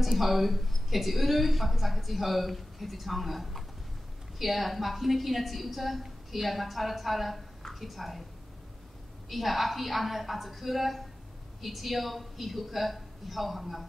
whakatakati hou, ke te uru, whakatakati hou, ke te taonga. Kia makinakina ti uta, kia mataratara ki tai. Iha aki ana atakura, hi tio, hi huka, hi hauhanga.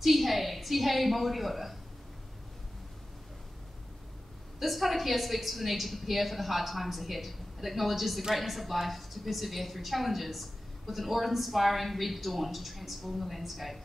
Tihei, tihei mauri ora. This karakia speaks to the need to prepare for the hard times ahead. It acknowledges the greatness of life to persevere through challenges, with an awe-inspiring red dawn to transform the landscape.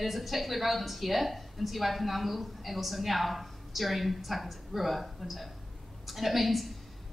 It is particularly relevant here in Waipounamu and also now during Takarua winter. And it means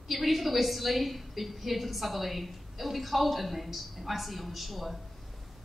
get ready for the westerly, be prepared for the southerly. It will be cold inland and icy on the shore.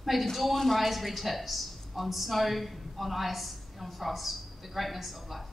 May the dawn rise red tips on snow, on ice, and on frost, the greatness of life.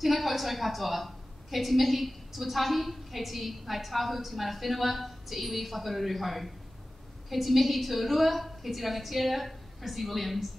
Tēnā koutou katoa. Kei te mihi tuatahi, kei te ngai tahu te mana whenua, te iwi whakaruru hou. Kei te mihi tuarua, kei te rangatira, Chrissie Williams.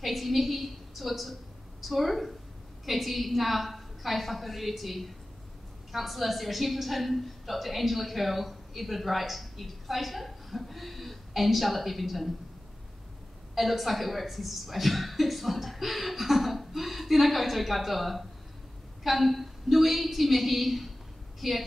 Te mihi kei te ngā kai whakaruriti. Councillor Sara Templeton, Dr Angela Curl, Edward Wright, Ed Clayton, and Charlotte Bebbington. It looks like it works, he's just waiting. Excellent. Tēnā koutou katoa. Kan nui te mihi kia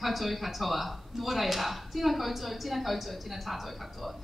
koutou katoa. Nō reira. Tēnā koutou, tēnā koutou, tēnā tātou katoa.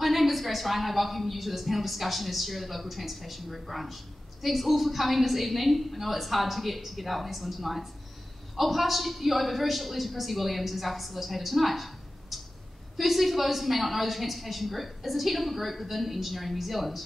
My name is Grace Ryan. I welcome you to this panel discussion as chair of the local transportation group branch. Thanks all for coming this evening. I know it's hard to get to get out on these winter nights. I'll pass you over very shortly to Chrissie Williams as our facilitator tonight. Firstly, for those who may not know, the Transportation Group is a technical group within Engineering New Zealand.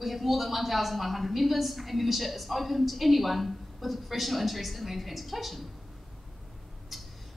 We have more than 1,100 members, and membership is open to anyone with a professional interest in land transportation.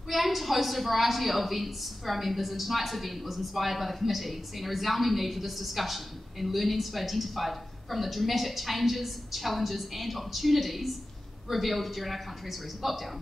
We aim to host a variety of events for our members, and tonight's event was inspired by the committee, seeing a resounding need for this discussion and learnings to be identified from the dramatic changes, challenges, and opportunities revealed during our country's recent lockdown.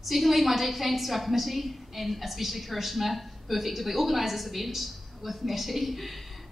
Secondly, my deep thanks to our committee and especially Karishma, who effectively organised this event with Matty,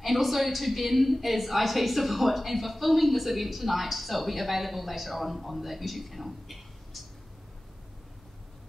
and also to Ben as IT support and for filming this event tonight so it'll be available later on on the YouTube channel.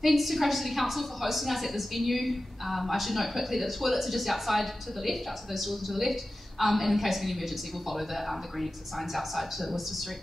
Thanks to Christchurch City Council for hosting us at this venue. Um, I should note quickly that the toilets are just outside to the left, outside those doors to the left, um, and in case of any emergency, we'll follow the, um, the green exit signs outside to Worcester Street.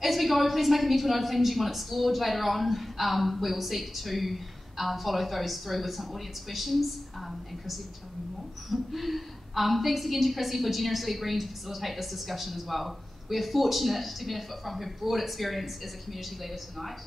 As we go, please make a mental note of things you want explored later on. Um, we will seek to uh, follow those through with some audience questions, um, and Chrissie will tell you more. thanks again to Chrissie for generously agreeing to facilitate this discussion as well. We are fortunate to benefit from her broad experience as a community leader tonight.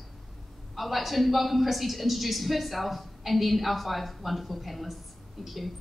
I would like to welcome Chrissie to introduce herself and then our five wonderful panellists. Thank you.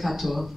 Katoa,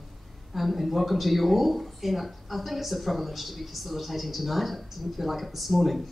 um, and welcome to you all. And I, I, think it's a privilege to be facilitating tonight. I didn't feel like it this morning.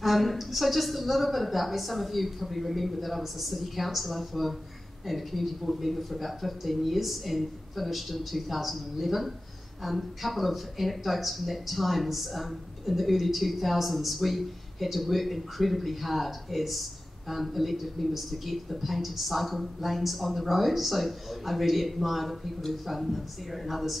Um, so just a little bit about me. Some of you probably remember that I was a city councillor for and a community board member for about 15 years and finished in 2011. A um, couple of anecdotes from that time um, in the early 2000s we had to work incredibly hard as um, elected members to get the painted cycle lanes on the road. So I really admire the people who've, um, Sara and others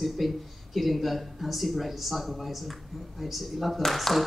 who've been getting the uh, separated cycleways, and I absolutely love those. So,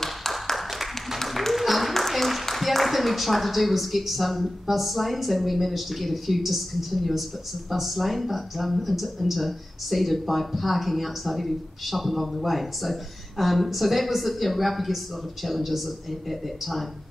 and the other thing we tried to do was get some bus lanes, and we managed to get a few discontinuous bits of bus lane, but um, inter interceded by parking outside every shop along the way. So, um, so that was, you know, we're up against a lot of challenges at, at that time.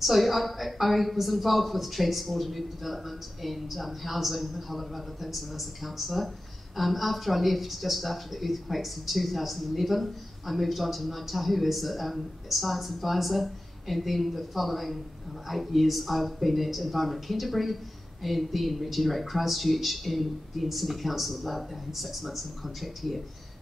So I, I, was involved with transport and urban development and um, housing and a whole lot of other things as a councillor. Um, after I left, just after the earthquakes in 2011, I moved on to Ngāi Tahu as a um, science advisor and then the following uh, eight years I've been at Environment Canterbury and then Regenerate Christchurch and then City Council. I had six months in contract here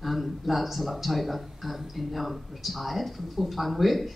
um, till October um, and now I'm retired from full-time work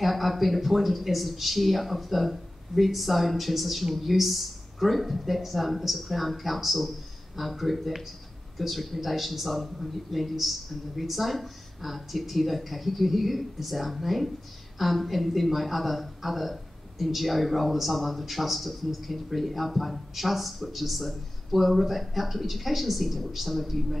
I've been appointed as a chair of the Red Zone Transitional Use Group. That um, is a Crown Council uh, group that gives recommendations on, on land use in the Red Zone. Uh, Te Tira Kahikuhiku is our name. Um, and then my other other NGO role is I'm on the trust of North Canterbury Alpine Trust, which is the Boyle River Outdoor Education Centre, which some of you may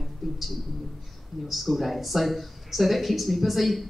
have been to in your, in your school days. So, so that keeps me busy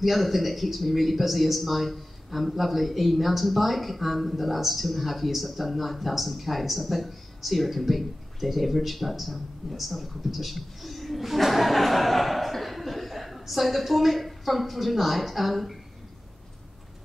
the other thing that keeps me really busy is my um, lovely e-mountain bike. Um, in the last two and a half years, I've done 9,000 Ks. I think Sara can beat that average, but um, it's not a competition. so the format from for tonight, um,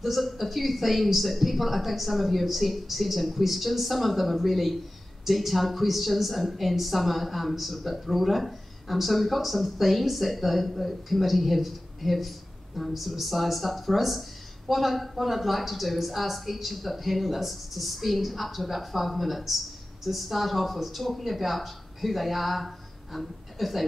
there's a, a, few themes that people, I think some of you have sent, sent in questions. Some of them are really detailed questions and, and some are um, sort of a bit broader. Um, so we've got some themes that the, the committee have, have um, sort of sized up for us. What, I, what I'd like to do is ask each of the panellists to spend up to about five minutes to start off with talking about who they are, um, if they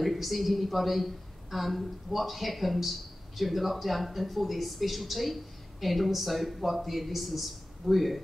represent anybody, um, what happened during the lockdown and for their specialty, and also what their lessons were.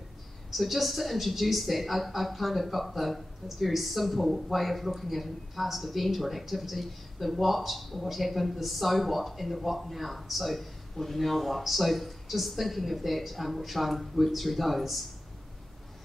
So just to introduce that, I, have kind of got the it's very simple way of looking at a past event or an activity, the what or what happened, the so what, and the what now. So, or the now what. So just thinking of that, um, we'll try and work through those.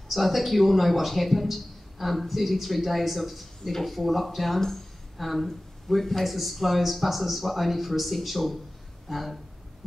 So I think you all know what happened. Um, 33 days of level four lockdown. Um, workplaces closed, buses were only for essential uh,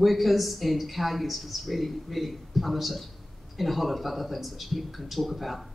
workers, and car use was really, really plummeted, and a whole lot of other things which people can talk about.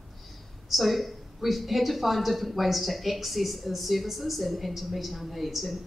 So we've had to find different ways to access services and, and to meet our needs. And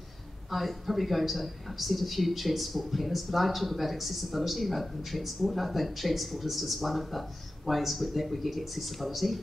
I'm probably going to upset a few transport planners, but I talk about accessibility rather than transport. I think transport is just one of the ways that we get accessibility.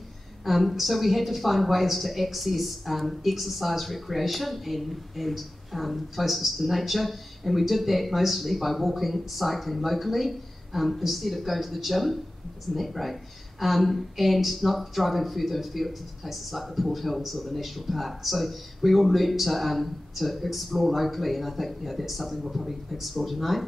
Um, so we had to find ways to access um, exercise, recreation, and, and um, closeness to nature, and we did that mostly by walking, cycling locally, um, instead of going to the gym. Isn't that great? Um, and not driving further afield to places like the Port Hills or the National Park. So we all learnt to, um, to explore locally, and I think you know, that's something we'll probably explore tonight.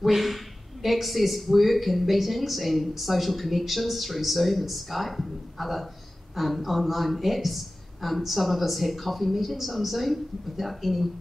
we accessed work and meetings and social connections through Zoom and Skype and other um, online apps. Um, some of us had coffee meetings on Zoom without any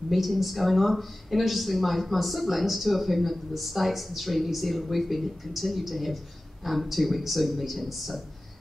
meetings going on. And interestingly, my, my siblings, two of whom live in the States and three in New Zealand, we've been continued to have um, two-week Zoom meetings, so,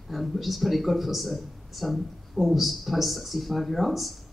um, which is pretty good for so, some all post-65-year-olds.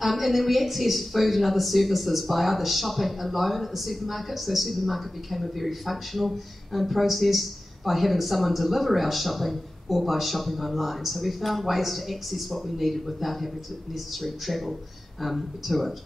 Um, and then we accessed food and other services by either shopping alone at the supermarket, so the supermarket became a very functional um, process, by having someone deliver our shopping or by shopping online. So we found ways to access what we needed without having to necessarily travel um, to it.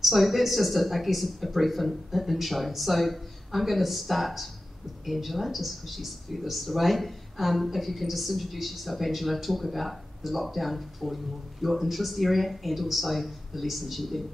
So that's just, a, I guess, a, a brief in, intro. So I'm going to start with Angela, just because she's furthest away. Um, if you can just introduce yourself, Angela, talk about the lockdown for your, your interest area and also the lessons you learned.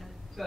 Um, uh,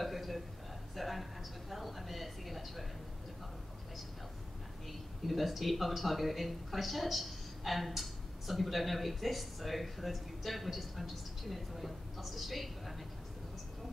so I'm Angela Pell, I'm a senior lecturer in the Department of Population Health at the University of Otago in Christchurch. Um, some people don't know we exist, so for those of you who don't, we're just, I'm just two minutes away on Gloucester Street, but I'm in close to the hospital.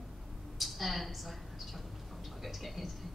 Um, so I had to travel from Otago to get here today.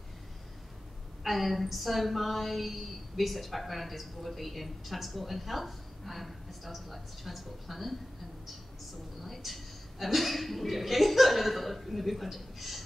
Um, so my research background is broadly in transport and health. Um, I started like as a transport planner and saw the light. Um,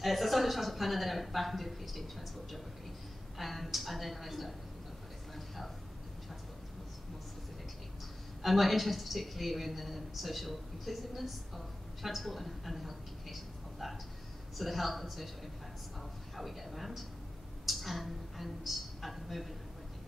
I. Uh, so I started as a transport planner, then I went back and did a PhD in transport geography. Um, and then I started looking at projects around health and transport more, more specifically. And my interest particularly are in the social inclusiveness of transport and, and the health implications of that. So the health and social impacts of how we get around um, and at the moment, I'm working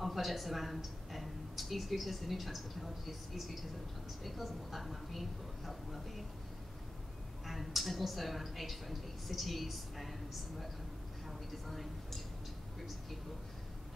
on projects around um, e-scooters, the new transport technologies, e-scooters and autonomous vehicles, and what that might mean for health and well-being. Um, and also around age-friendly cities, and some work on how we design for different groups of people,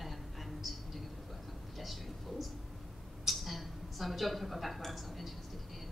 um, and doing a bit of work on pedestrian falls. Um, so I'm a geographer by background, so I'm interested in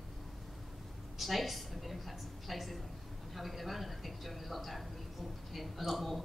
place and the impacts of places on how we get around, and I think during the lockdown we all became a lot more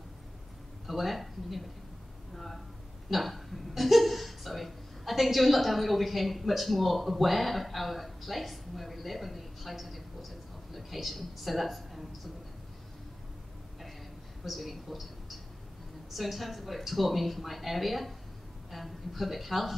aware. Can you hear me? No. No. Sorry. I think during lockdown we all became much more aware of our place and where we live and the heightened importance of location. So that's um, something that um, was really important. Um, so in terms of what it taught me for my area, um, in public health,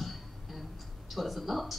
um, taught us a lot.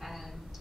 And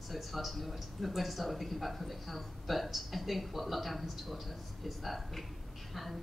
so it's hard to know where to, where to start with thinking about public health. But I think what lockdown has taught us is that we can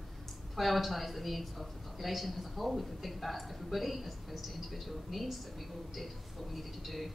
prioritise the needs of the population as a whole. We can think about everybody as opposed to individual needs. So we all did what we needed to do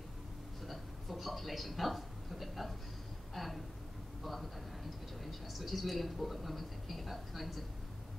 for the for population health, public health, um, rather than our individual interests. which is really important when we're thinking about the kinds of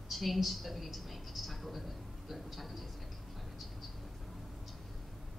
change that we need to make to tackle the global challenges like climate change.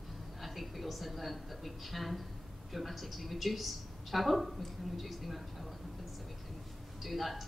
Uh, I think we also learned that we can dramatically reduce travel. We can reduce the amount of travel that happens, so we can do that.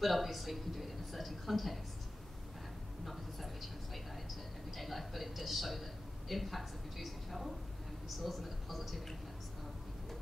But obviously, we can do it in a certain context, um, not necessarily translate that into everyday life, but it does show that impacts of reducing travel. Um, we saw some of the positive impacts of people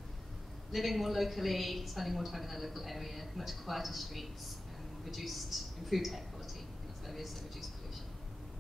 living more locally, spending more time in their local area, much quieter streets, um, reduced, improved air quality in those areas, so reduced pollution.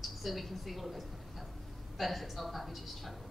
So we can see all of those public health benefits of that reduced travel,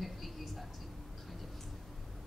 hopefully use that to kind of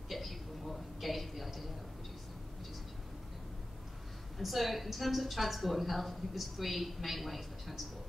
get people more engaged with the idea of reducing, reducing. Yeah. And so in terms of transport and health, I think there's three main ways that transport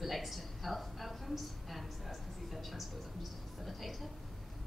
relates to health outcomes. Um, so as Chrissie said, transport is just a facilitator,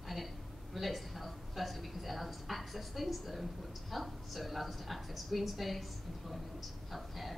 and it relates to health firstly because it allows us to access things that are important to health. So it allows us to access green space, employment, healthcare,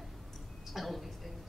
and all of these things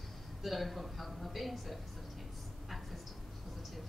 that are important for health and well-being. So it facilitates access to positive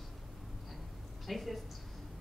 um, places.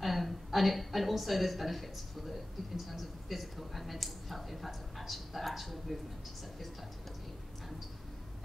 Um, and, it, and also there's benefits for the in terms of the physical and mental health impacts of actual, the actual movement, so physical activity and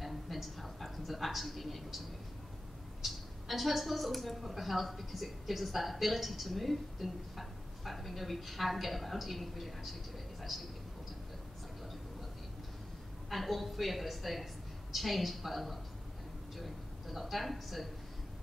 um, mental health outcomes of actually being able to move. And transport is also important for health because it gives us that ability to move. And the fact, the fact that we know we can get around, even if we don't actually do it, is actually really important for psychological well-being. And all three of those things changed quite a lot um, during the lockdown. So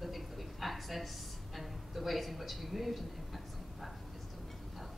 the things that we access, and the ways in which we moved, and the impacts on that for physical mental health,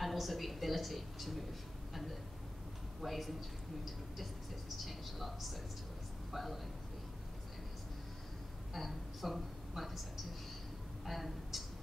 and also the ability to move, and the ways in which we can move different distances has changed a lot. So it's still quite a lot in three areas um, from my perspective. Um,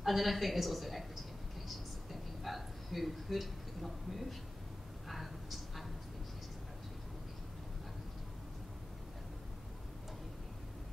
and then I think there's also equity implications, so thinking about who could could not move, um,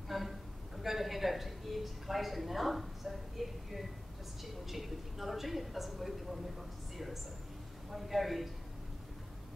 Um, I'm going to hand over to Ed Clayton now. So Ed, if you just check, we'll check the technology. If it doesn't work, then we'll move on to Sara. So why don't you go, Ed?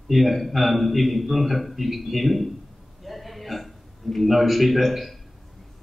Yeah, um, evening, everyone. Hope you can hear me. Yeah, yeah, Uh, no feedback.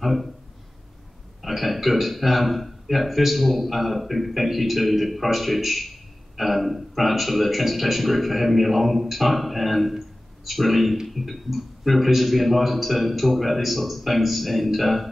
No? Okay, good. Um, yeah, first of all, uh, big thank you to the Christchurch um, branch of the Transportation Group for having me along tonight. And it's really real pleasure to be invited to talk about these sorts of things. And uh,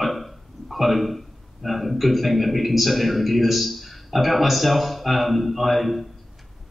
I, quite a uh, good thing that we can sit here and review this. About myself, um, I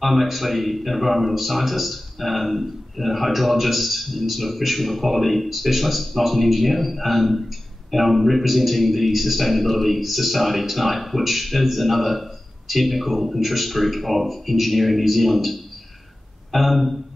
I'm actually an environmental scientist, and a hydrologist, and sort of freshwater quality specialist, not an engineer. Um, and I'm representing the Sustainability Society tonight, which is another technical interest group of Engineering New Zealand. Um,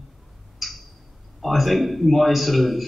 I think my sort of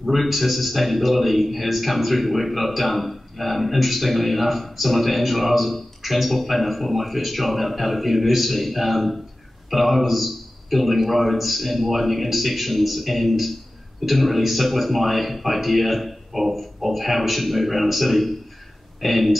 route to sustainability has come through the work that I've done. Um, interestingly enough, similar to Angela, I was transport planner for my first job out, out of university. Um, but I was building roads and widening intersections, and it didn't really sit with my idea of, of how we should move around the city. And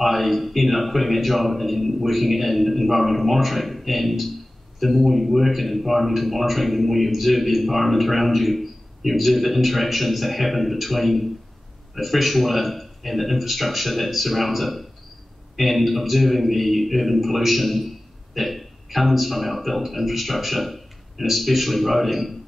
I ended up quitting that job and then working in environmental monitoring. And the more you work in environmental monitoring, the more you observe the environment around you. You observe the interactions that happen between the freshwater and the infrastructure that surrounds it and observing the urban pollution that comes from our built infrastructure and especially roading,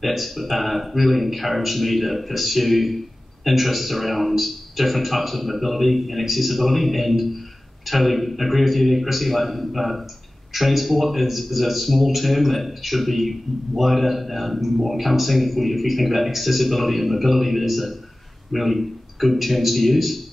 that's uh, really encouraged me to pursue interests around different types of mobility and accessibility. And totally agree with you there, Chrissie. Like uh, transport is, is a small term that should be wider, um, more encompassing. If we if we think about accessibility and mobility, there's a really good terms to use.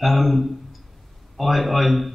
Um, I, I,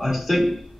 I think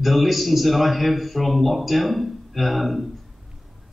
the lessons that I have from lockdown, um,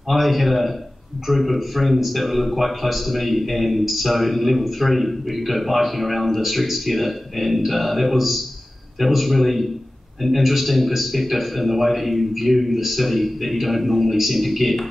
I had a group of friends that were quite close to me, and so in level three we could go biking around the streets together, and uh, that was that was really an interesting perspective in the way that you view the city that you don't normally seem to get.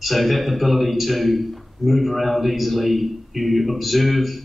So that ability to move around easily, you observe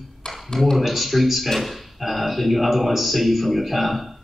more of that streetscape uh, than you otherwise see from your car.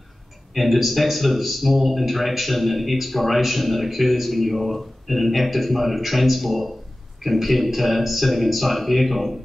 And it's that sort of small interaction and exploration that occurs when you're in an active mode of transport compared to sitting inside a vehicle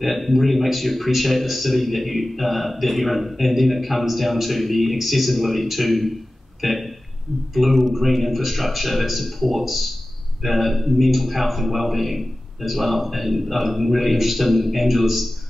that really makes you appreciate the city that you uh, that you're in. And then it comes down to the accessibility to that blue or green infrastructure that supports uh, mental health and well-being as well. And I'm really interested in Angela's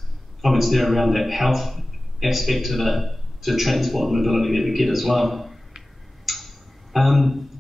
comments there around that health aspect to the to transport and mobility that we get as well. Um,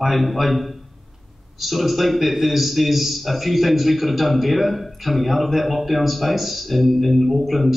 I, I sort of think that there's there's a few things we could have done better coming out of that lockdown space. In, in Auckland,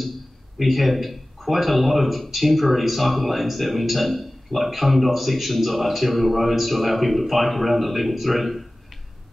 we had quite a lot of temporary cycle lanes that went in, like coned off sections of arterial roads to allow people to bike around at level three,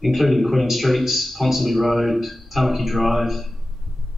including Queen Streets, Ponsonby Road, Tamaki Drive,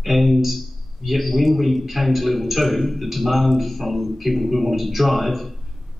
and yet when we came to level two, the demand from people who wanted to drive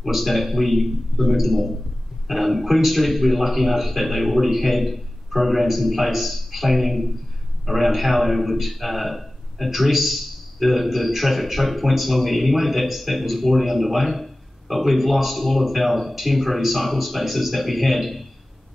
was that we removed them all. Um, Queen Street, we were lucky enough that they already had programs in place, planning around how they would uh, address the, the traffic choke points along there anyway. That's, that was already underway. But we've lost all of our temporary cycle spaces that we had.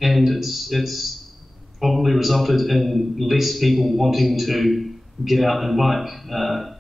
And it's, it's probably resulted in less people wanting to get out and bike. Uh,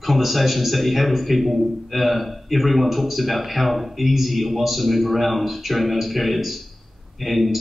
conversations that you have with people, uh, everyone talks about how easy it was to move around during those periods. And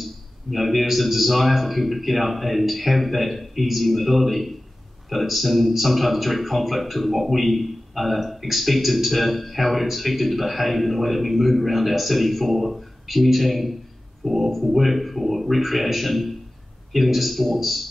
you know, there's a desire for people to get out and have that easy mobility, but it's in sometimes direct conflict with what we uh, expected to, how we're expected to behave in the way that we move around our city for commuting, for, for work, for recreation, getting to sports,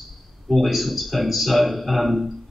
all these sorts of things. So um,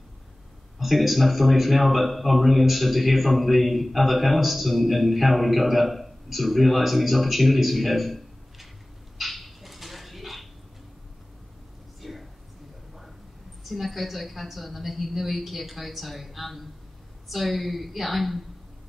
I think that's enough for me for now, but I'm really interested to hear from the other panelists and, and how we go about sort of realising these opportunities we have. Tēnā koutou katoa, na mihi nui kia koutou. Um, so, yeah, I'm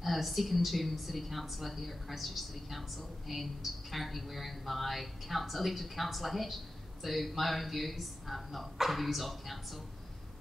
a second term city councillor here at Christchurch City Council and currently wearing my council, elected councillor hat so my own views, um, not the views of council.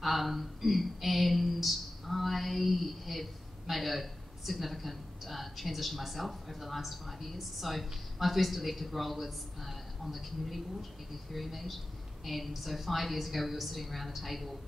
Um, and I have made a significant uh, transition myself over the last five years. So my first elected role was uh, on the community board at the Ferrymead. And so five years ago we were sitting around the table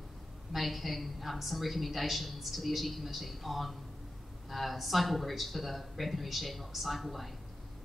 making um, some recommendations to the ITI committee on uh, cycle route for the Rapanui Shag Rock Cycleway.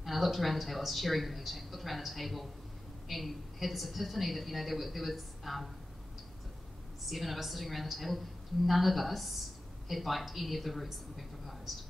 And I looked around the table, I was chairing the meeting, looked around the table and had this epiphany that you know there were there was um, seven of us sitting around the table. None of us had biked any of the routes that were being proposed,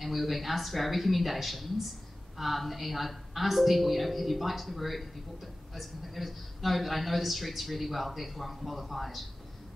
and we were being asked for our recommendations. Um, and I asked people, you know, have you biked the route? Have you walked it? Those kind of things. No, but I know the streets really well, therefore I'm qualified.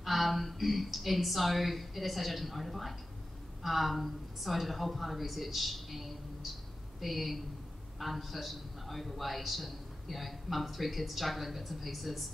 Um, and so at that stage I didn't own a bike. Um, so I did a whole pile of research and being unfit and overweight and you know, mum of three kids juggling bits and pieces,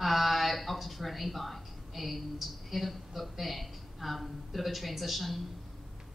uh, opted for an e-bike and haven't looked back. Um, bit of a transition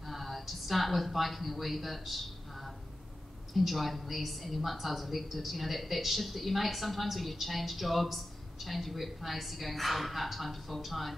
uh, to start with biking a wee bit um, and driving less. And then once I was elected, you know, that, that shift that you make sometimes when you change jobs, change your workplace, you're going from part-time to full-time.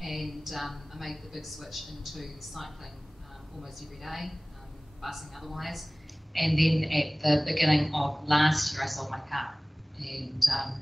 And um, I made the big switch into cycling um, almost every day, um, busing otherwise. And then at the beginning of last year, I sold my car. And um,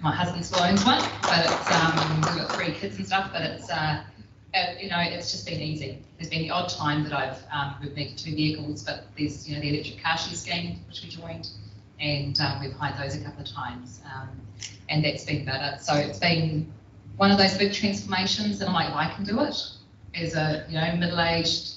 my husband still owns one, but it's, um, we've got three kids and stuff, but it's, uh, it, you know, it's just been easy. There's been the odd time that I've um, moved two vehicles, but there's, you know, the electric car share scheme, which we joined, and um, we've hired those a couple of times. Um, and that's been better. So it's been one of those big transformations, and I'm like, I can do it. As a, you know, middle-aged,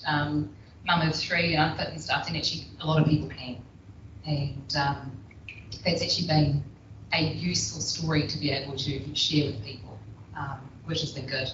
um, mum of three and unfit and stuff, then actually a lot of people can. And um, that's actually been a useful story to be able to share with people, um, which has been good.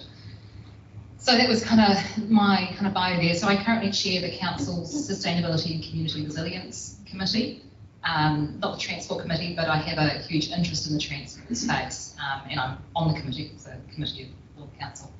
So that was kind of my kind of bio there. So I currently chair the council's Sustainability and Community Resilience Committee. Um, not the Transport Committee, but I have a huge interest in the transport space, um, and I'm on the committee, a committee of the council,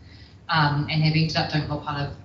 um, and have ended up doing a whole part of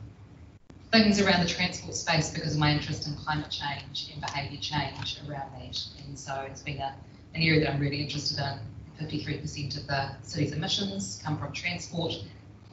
things around the transport space because of my interest in climate change and behaviour change around that. And so it's been a, an area that I'm really interested in. 53% of the city's emissions come from transport,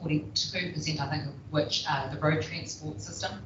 42% I think of which are the road transport system,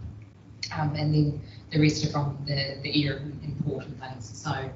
um, and then the rest are from the, the air import and things. So,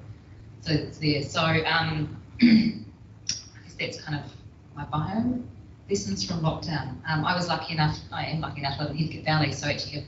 so it's there. So um, I guess that's kind of my bio lessons from lockdown. Um, I was lucky enough, I am lucky enough to live in Heathcote Valley, so I actually have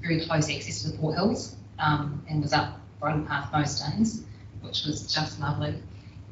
very close access to the Port Hills. um, and was up Bridle Path most days, which was just lovely,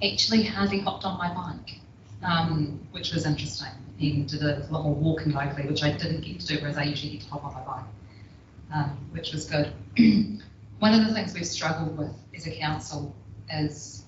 actually hardly hopped on my bike, um, which was interesting, and did a lot more walking locally, which I didn't get to do, whereas I usually get to hop on my bike, um, which was good. One of the things we've struggled with as a council is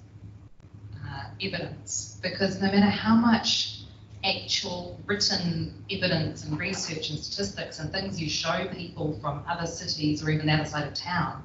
uh, evidence, because no matter how much actual written evidence and research and statistics and things you show people from other cities or even outside of town,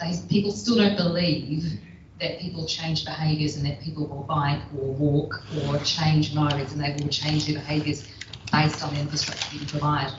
they, people still don't believe that people change behaviours and that people will bike or walk or change modes and they will change their behaviours based on the infrastructure you provide.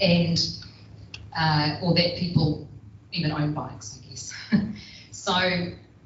And, uh, or that people even own bikes, I guess. so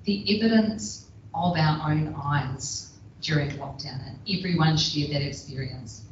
the evidence of our own eyes during lockdown, and everyone shared that experience,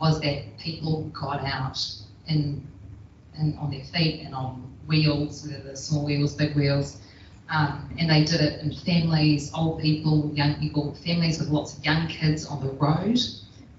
was that people got out in, in on their feet and on wheels, whether they're small wheels, big wheels, um, and they did it in families, old people, young people, families with lots of young kids on the road.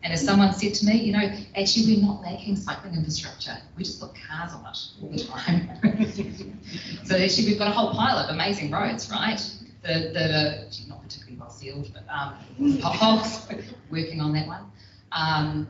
And as someone said to me, you know, actually we're not lacking cycling infrastructure. We just put cars on it all the time. so actually we've got a whole pile of amazing roads, right? That, that are not particularly well sealed, but um, potholes, working on that one. Um,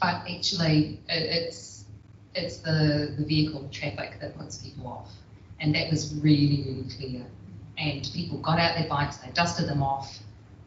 but actually it, it's it's the, the vehicle traffic that puts people off. And that was really, really clear. And people got out their bikes, they dusted them off,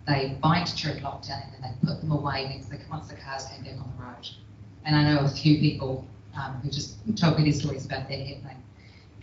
they biked during lockdown, and then they put them away once the cars came back on the road. And I know a few people um, who just told me their stories about that happening.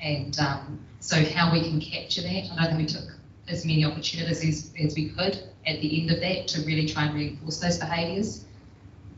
And um, so how we can capture that, I don't think we took as many opportunities as, as we could at the end of that to really try and reinforce those behaviours.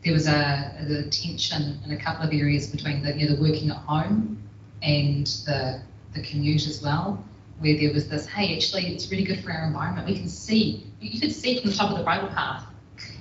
There was a, a tension in a couple of areas between the, you know, the working at home and the the commute as well, where there was this, hey, actually, it's really good for our environment. We can see, you could see from the top of the bridle path,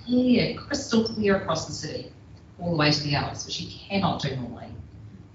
clear, crystal clear across the city, all the way to the Alps, which you cannot do normally.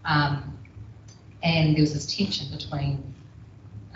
Um, and there was this tension between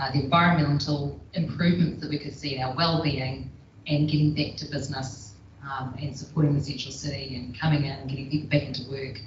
uh, the environmental improvements that we could see in our well-being and getting back to business um, and supporting the central city and coming in and getting people back into work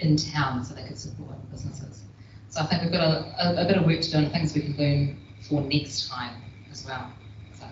in town so they could support businesses. So I think we've got a, a, a bit of work to do and things we can learn for next time as well. So.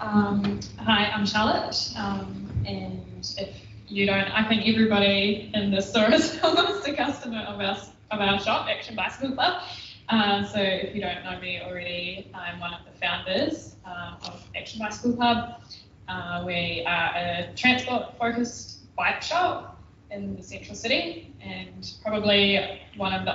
Um, hi, I'm Charlotte, um, and if you don't, I think everybody in this store is almost a customer of our, of our shop, Action Bicycle Club. Uh, so if you don't know me already, I'm one of the founders uh, of Action Bicycle Club. Uh, we are a transport-focused bike shop in the central city and probably one of the,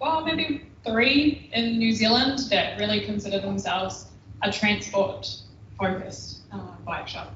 well, maybe three in New Zealand that really consider themselves a transport focused uh, bike shop.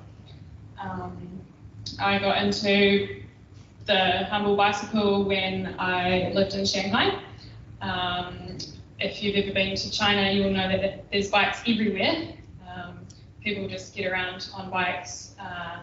Um, I got into the humble bicycle when I lived in Shanghai. Um, if you've ever been to China, you will know that there's bikes everywhere. Um, people just get around on bikes. Uh,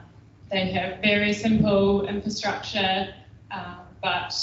they have very simple infrastructure, uh, but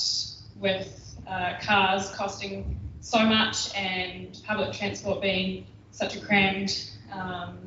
with uh, cars costing so much and public transport being such a crammed um,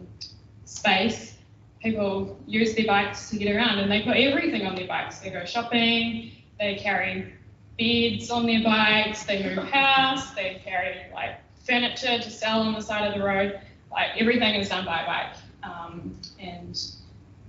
space, people use their bikes to get around and they put everything on their bikes. They go shopping, they carry beds on their bikes, they move house, they carry like furniture to sell on the side of the road. Like everything is done by a bike. Um, and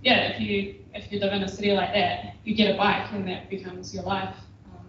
yeah, if you if you live in a city like that, you get a bike and that becomes your life. Um,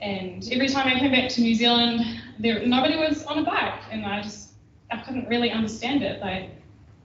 and every time I came back to New Zealand, there nobody was on a bike, and I just I couldn't really understand it. Like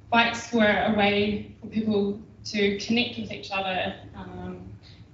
bikes were a way for people to connect with each other. Um,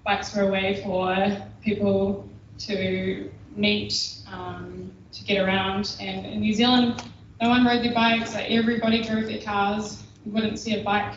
bikes were a way for people to meet, um, to get around. And in New Zealand, no one rode their bikes. Like everybody drove their cars. You wouldn't see a bike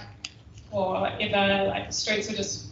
or ever like the streets were just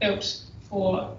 built for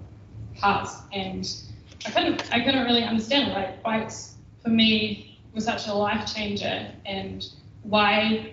cars and I couldn't I couldn't really understand like bikes for me was such a life changer and why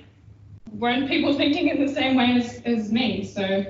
weren't people thinking in the same way as, as me so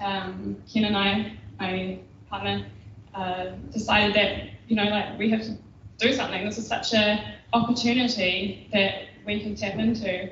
um, Ken and I my partner uh, decided that you know like we have to do something this is such a opportunity that we can tap into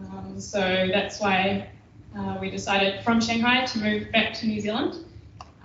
um, so that's why uh, we decided from Shanghai to move back to New Zealand.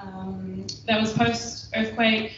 Um, that was post earthquake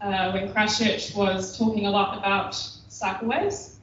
uh, when Christchurch was talking a lot about cycleways.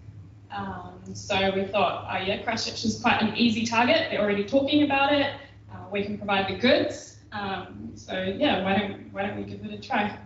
Um, so we thought, oh yeah, Christchurch is quite an easy target. They're already talking about it. Uh, we can provide the goods. Um, so yeah, why don't why don't we give it a try?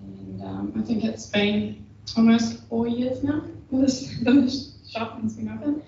And um, I think it's been almost four years now. This the shop has been open,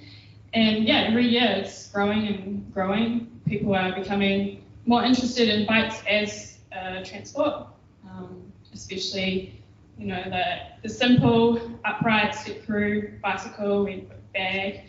and yeah, every year it's growing and growing. People are becoming more interested in bikes as uh, transport, um, especially you know the the simple upright step through bicycle. We bag,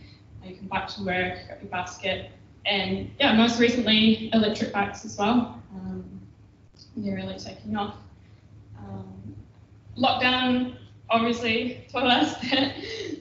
you can bike to work, got your basket, and yeah, most recently electric bikes as well. Um, they're really taking off. Um, lockdown obviously told us that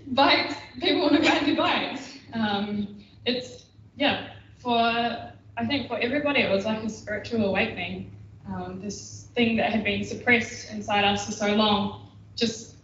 bikes, people want to ride their bikes. Um, it's yeah, for I think for everybody it was like a spiritual awakening. Um, this thing that had been suppressed inside us for so long just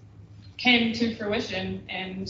came to fruition and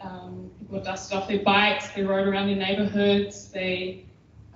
um, people dusted off their bikes, they rode around their neighborhoods, they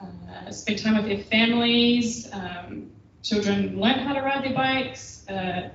uh, spent time with their families, um, children learned how to ride their bikes, uh,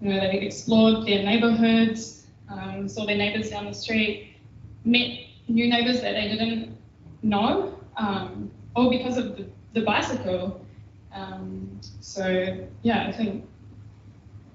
you know, they explored their neighborhoods, um, saw their neighbors down the street, met new neighbors that they didn't know, um, all because of the, the bicycle. Um, so yeah, I think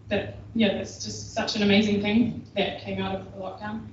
that yeah, that's just such an amazing thing that came out of the lockdown.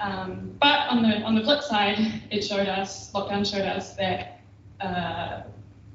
Um, but on the on the flip side, it showed us lockdown showed us that uh,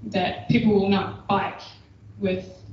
that people will not bike with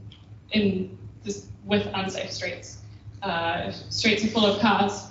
in this with unsafe streets. Uh, streets are full of cars.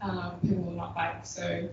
Um, people will not bike. So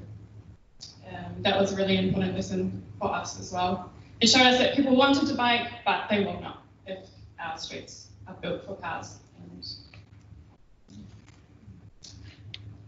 um, that was a really important lesson for us as well. It showed us that people wanted to bike, but they will not if our streets are built for cars. And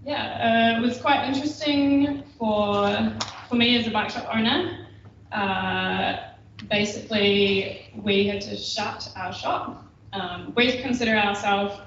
yeah, uh, it was quite interesting for for me as a bike shop owner. Uh, basically, we had to shut our shop. Um, we consider ourselves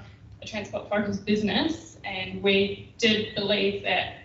a transport focused business, and we did believe that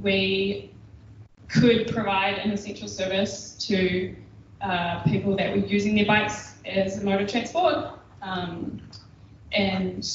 we could provide an essential service to uh, people that were using their bikes as a mode of transport. Um, and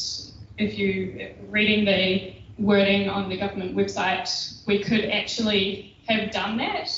if you reading the wording on the government website, we could actually have done that,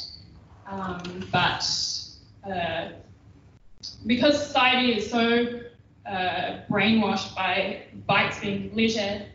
um, but uh, because society is so uh, brainwashed by bikes being leisure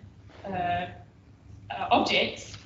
uh, uh objects,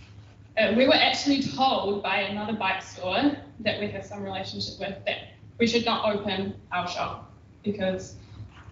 uh, we were actually told by another bike store that we have some relationship with that we should not open our shop because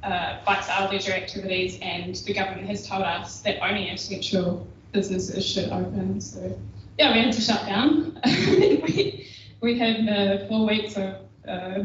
uh, bikes are leisure activities and the government has told us that only essential businesses should open. So yeah, we had to shut down. we, we had uh, four weeks of uh,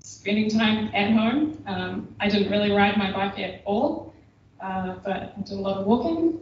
spending time at home. Um, I didn't really ride my bike at all, uh, but I did a lot of walking,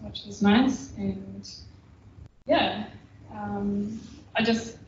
which was nice. And yeah, um, I just,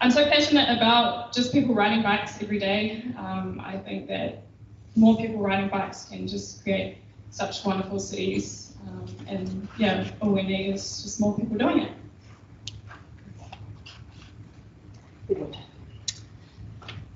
I'm so passionate about just people riding bikes every day. Um, I think that more people riding bikes can just create such wonderful cities. Um, and yeah, we need is just more people doing it.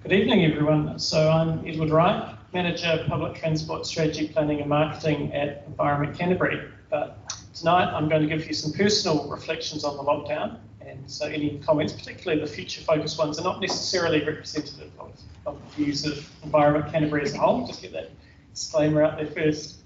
Good evening, everyone. So I'm Edward Wright, Manager of Public Transport Strategy Planning and Marketing at Environment Canterbury. But tonight I'm going to give you some personal reflections on the lockdown. And so any comments, particularly the future focused ones, are not necessarily representative of, of the views of Environment Canterbury as a whole. Just get that disclaimer out there first.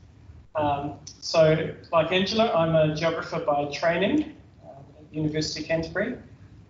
Um, so, like Angela, I'm a geographer by training um, at University of Canterbury.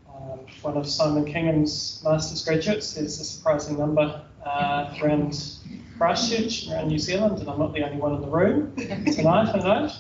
Um, one of Simon Kingham's master's graduates. There's a surprising number uh, around Christchurch, around New Zealand, and I'm not the only one in the room tonight, I know.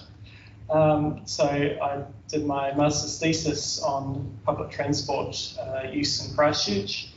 Um, so I did my master's thesis on public transport uh, use in Christchurch.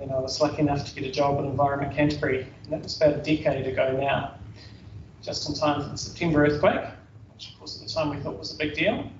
And I was lucky enough to get a job at Environment Canterbury, and that was about a decade ago now, just in time for the September earthquake, which of course at the time we thought was a big deal,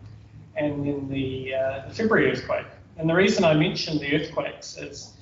and then the, uh, the February earthquake. And the reason I mention the earthquakes is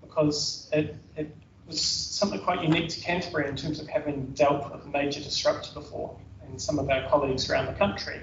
because it, it was something quite unique to Canterbury in terms of having dealt with a major disruptor before and some of our colleagues around the country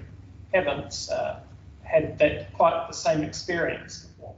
haven't uh, had that quite the same experience before.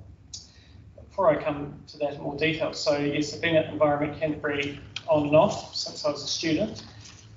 before I come to that in more detail, so yes, I've been at Environment Canterbury on and off since I was a student.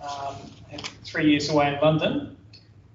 Um, three years away in London,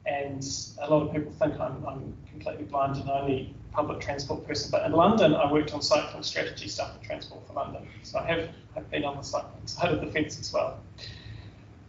and a lot of people think I'm, I'm completely blind and only public transport person. But in London, I worked on cycling strategy stuff at Transport for London, so I have, have been on the cycling side of the fence as well.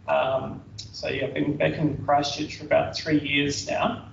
Um, so yeah, I've been back in Christchurch for about three years now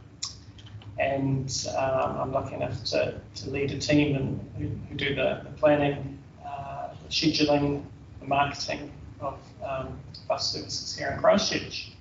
and um, I'm lucky enough to, to lead a team and who, who do the, the planning, uh, the scheduling, the marketing of um, bus services here in Christchurch.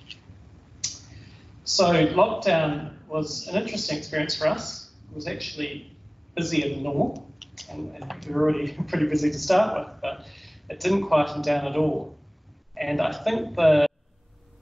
So lockdown was an interesting experience for us. It was actually busier than normal, and, and we were already pretty busy to start with, but it didn't quieten down at all. And I think the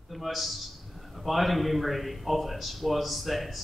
the most abiding memory of it was that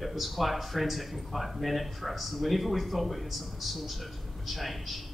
it was quite frantic and quite manic for us. And whenever we thought we had something sorted, it would change.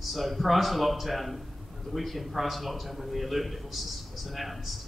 So prior to lockdown, the weekend prior to lockdown, when the alert level system was announced,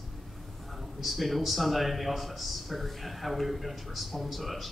um, we spent all Sunday in the office figuring out how we were going to respond to it.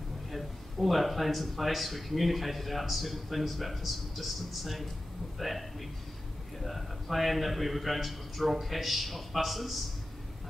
And we had all our plans in place. We communicated out certain things about physical distancing. With that, we, we had a, a plan that we were going to withdraw cash off buses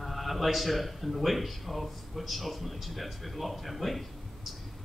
uh, later in the week, of which ultimately turned out to be the lockdown week.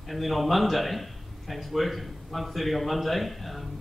And then on Monday, came to work at 1.30 on Monday, um,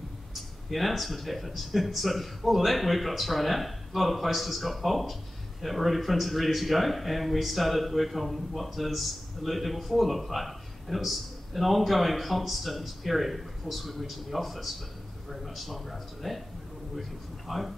the announcement happened. so all of that work got thrown out, a lot of posters got pulled that were already printed, ready to go, and we started work on what does Alert Level 4 look like. And it was an ongoing, constant period. Of course, we went in the office but very much longer after that. We were all working from home.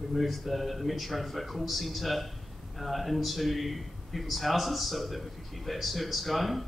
We moved the, the Metro Info call centre uh, into people's houses so that we could keep that service going.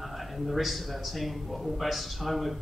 Uh, and the rest of our team were all based at home. We're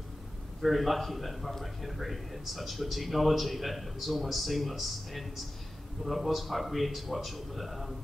very lucky that Environment Canterbury had such good technology that it was almost seamless. And although it was quite weird to watch all the um,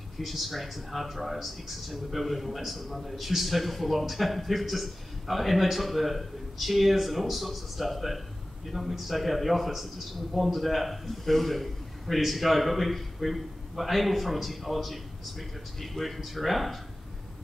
computer screens and hard drives exiting the building on that sort of Monday and Tuesday before lockdown, people just, uh, and they took the, the, chairs and all sorts of stuff that you're not meant to take out of the office. It just all wandered out of the building ready to go. But we, we were able from a technology perspective to keep working throughout.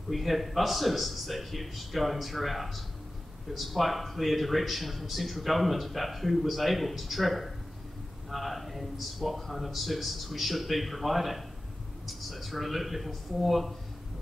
We had bus services that kept going throughout. There was quite clear direction from central government about who was able to travel uh, and what kind of services we should be providing. So through Alert Level 4,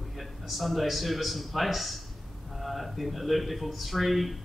we had a Sunday service in place. Uh, then Alert Level 3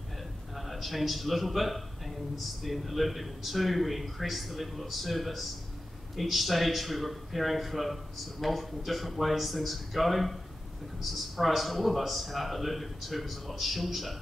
uh, changed a little bit, and then Alert Level 2, we increased the level of service each stage we were preparing for sort of multiple different ways things could go. I think it was a surprise to all of us how Alert Level 2 was a lot shorter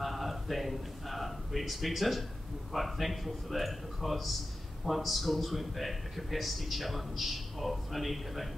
uh, than uh, we expected. We're quite thankful for that because once schools went back, the capacity challenge of only having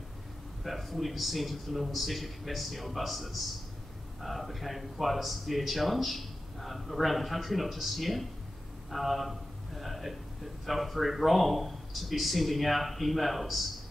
about 40% of the normal seated capacity on buses uh, became quite a severe challenge um, around the country, not just here. Um, uh, it, it felt very wrong to be sending out emails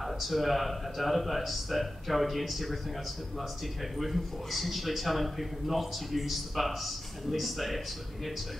uh, to a, a, database that go against everything I've spent the last decade working for, essentially telling people not to use the bus unless they absolutely had to,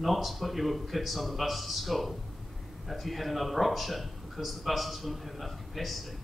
not to put your kids on the bus to school if you had another option because the buses wouldn't have enough capacity.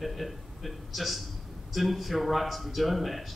It, it, it just didn't feel right to be doing that.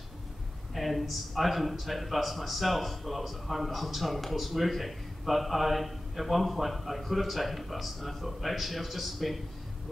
And I didn't take the bus myself while I was at home the whole time, of course, working, but I at one point I could have taken the bus, and I thought, actually, I've just spent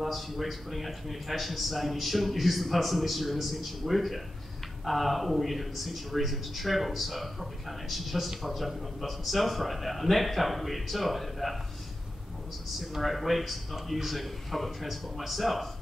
last few weeks putting out communications saying you shouldn't use the bus unless you're an essential worker. Uh, or you have an essential reason to travel, so I probably can't actually justify jumping on the bus myself right now. And that felt weird too. I had about, what was it, seven or eight weeks not using public transport myself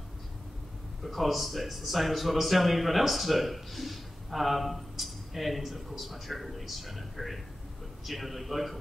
because that's the same as what I was telling everyone else to do. Um, and of course, my travel needs during that period were generally local.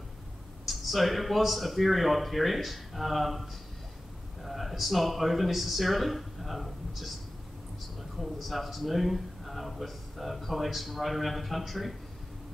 So it was a very odd period. Um, uh, it's not over necessarily. Um, just on a call this afternoon uh, with uh, colleagues from right around the country,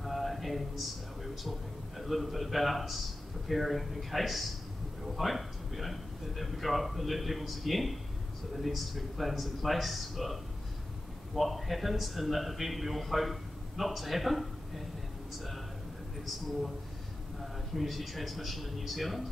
uh, and uh, we were talking a little bit about preparing in case we all hope that we, don't, that we go up alert levels again. So there needs to be plans in place for what happens in the event we all hope not to happen, and, there's more community transmission in New Zealand.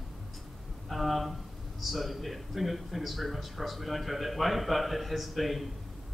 Um, so yeah, finger, fingers very much crossed we don't go that way, but it has been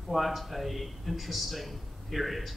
quite a interesting period.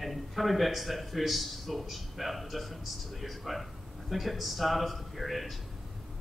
And coming back to that first thought about the difference to the earthquake, I think at the start of the period,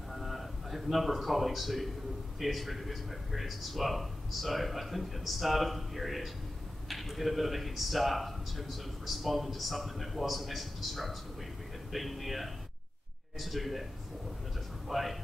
uh, I have a number of colleagues who, who were there through the earthquake periods as well. So I think at the start of the period, we had a bit of a head start in terms of responding to something that was a massive disruption. We, we had been there to do that before in a different way.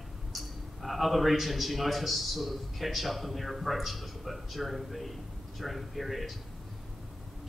Uh, other regions, you notice, sort of catch up in their approach a little bit during the during the period.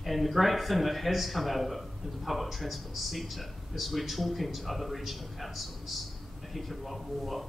And the great thing that has come out of it in the public transport sector is we're talking to other regional councils a heck of a lot more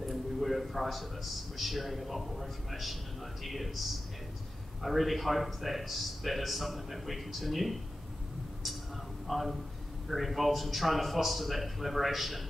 than we were prior to this. We're sharing a lot more information and ideas, and I really hope that that is something that we continue. Um, I'm very involved in trying to foster that collaboration.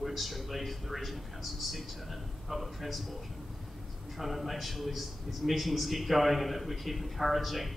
Workstream lead for the regional council sector and public transport. And trying to make sure these, these meetings keep going and that we keep encouraging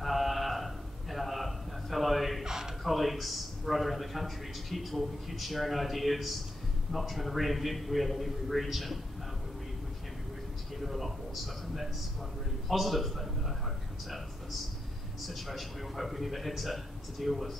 uh, our, our, fellow uh, colleagues right around the country to keep talking, keep sharing ideas, not trying to reinvent the wheel in every region uh, when we, we can be working together a lot more. So I think that's one really positive thing that I hope comes out of this situation we all hope we never had to, to deal with.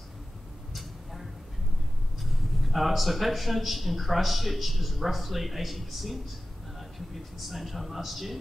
Uh, so patronage in Christchurch is roughly 80% uh, compared to the same time last year.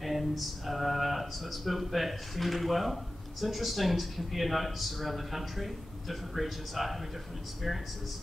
And uh, so it's built back fairly well. It's interesting to compare notes around the country. Different regions are having different experiences.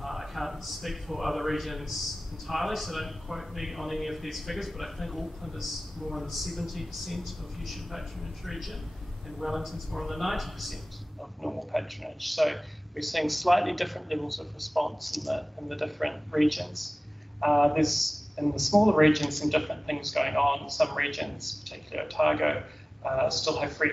Uh, I can't speak for other regions entirely, so don't quote me on any of these figures, but I think Auckland is more in the 70% of usual patronage region, and Wellington's more in the 90% of normal patronage. So we're seeing slightly different levels of response in the, in the different regions. Uh, there's in the smaller regions some different things going on. Some regions, particularly Otago, uh, still have free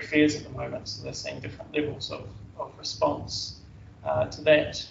fares at the moment, so they're seeing different levels of, of response uh, to that.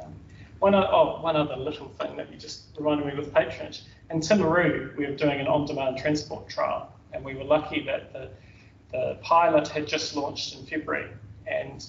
Um, one, oh, one other little thing that you just reminded me with patronage. In Timaru, we were doing an on-demand transport trial, and we were lucky that the, the pilot had just launched in February, and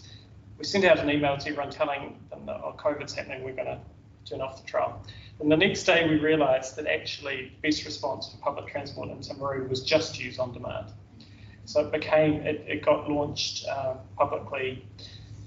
we sent out an email to everyone telling them that oh, COVID's happening, we're going to turn off the trial. And the next day we realised that actually the best response for public transport in Timaru was just use on demand. So it became, it, it got launched uh, publicly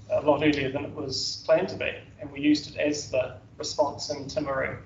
a lot earlier than it was planned to be, and we used it as the response in Timaru.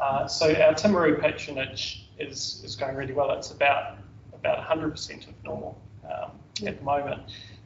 Uh, so our Timaru patronage is, is going really well. It's about about 100% of normal um, at the moment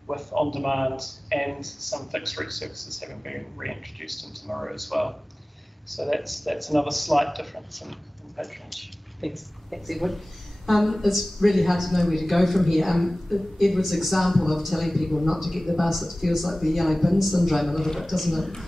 with on-demand and some fixed route services having been reintroduced into Timaru as well. So that's that's another slight difference in, in patronage. Thanks, thanks Edward. Um, it's really hard to know where to go from here. Um, Edward's example of telling people not to get the bus, it feels like the yellow bin syndrome a little bit, doesn't it?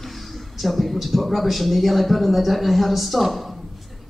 Tell people to put rubbish in their yellow bin and they don't know how to stop.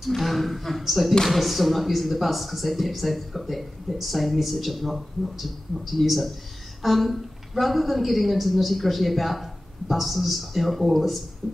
Um, so people are still not using the bus because they perhaps they've got that, that same message of not, not, to, not to use it. Um, rather than getting into nitty gritty about buses or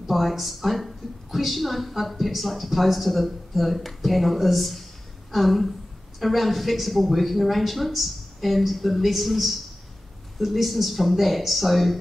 bikes, I, the question I, would perhaps like to pose to the, the panel is um, around flexible working arrangements and the lessons, the lessons from that. So,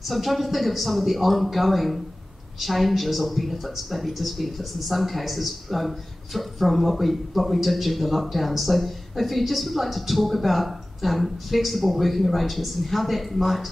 so I'm trying to think of some of the ongoing changes or benefits, maybe disbenefits in some cases, um, fr from what we what we did during the lockdown. So, if you just would like to talk about um, flexible working arrangements and how that might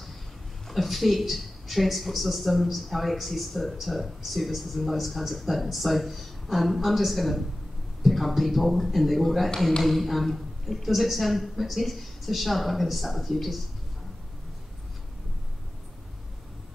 affect transport systems, our access to, to services and those kinds of things. So, um, I'm just going to pick on people in the order and then um, does it sound make sense? So Charlotte, I'm going to start with you. Just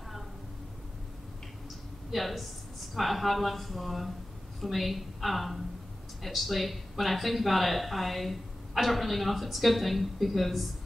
um, yeah, this is quite a hard one for for me. Um, actually, when I think about it, I I don't really know if it's a good thing because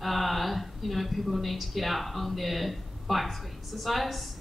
uh, you know people need to get out on their bikes for exercise,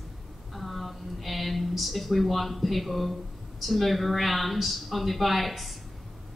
um, and if we want people to move around on their bikes,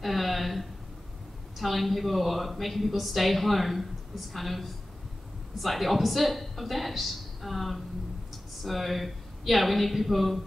uh, telling people or making people stay home is kind of it's like the opposite of that. Um, so yeah, we need people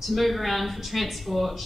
to move around for transport,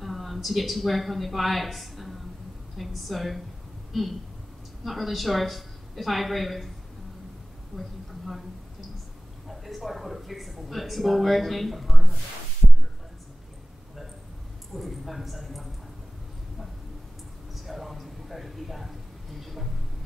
um, to get to work on their bikes, um, things. So mm, not really sure if, if I agree with um, working from home things. That's why I call it flexible working. Flexible working. working working from home is only one time. Let's go along to go to Ida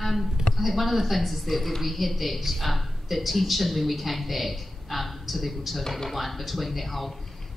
Um, I think one of the things is that, that we had that um, that tension when we came back um, to level two level one between that whole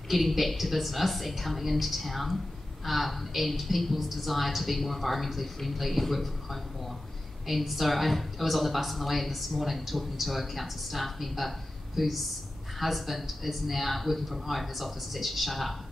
getting back to business and coming into town um, and people's desire to be more environmentally friendly and work from home more. And so I, I was on the bus on the way in this morning talking to a council staff member whose husband is now working from home. His office is actually shut up,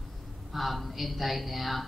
um, and they now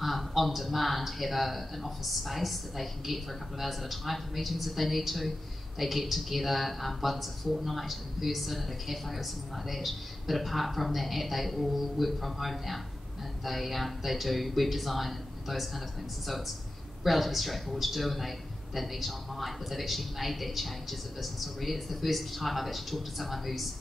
um, on demand have a, an office space that they can get for a couple of hours at a time for meetings if they need to. They get together um, once a fortnight in person at a cafe or something like that. But apart from that, they all work from home now, and they um, they do web design and those kind of things. And so it's relatively straightforward to do, and they they meet online. But they've actually made that change as a business already. It's the first time I've actually talked to someone who's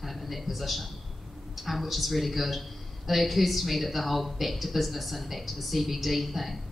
kind of in that position, um, which is really good. It occurs to me that the whole back to business and back to the CBD thing,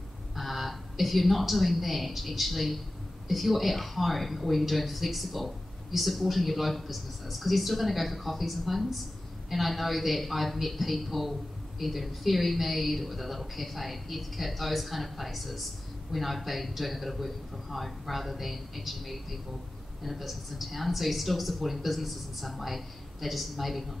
uh, if you're not doing that, actually, if you're at home or you're doing flexible, you're supporting your local businesses because you're still going to go for coffees and things. And I know that I've met people either in Ferrymead or the little cafe in Heathcote, those kind of places, when I've been doing a bit of working from home rather than actually meeting people in a business in town. So you're still supporting businesses in some way, they're just maybe not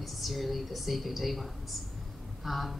necessarily the CBD ones. Um,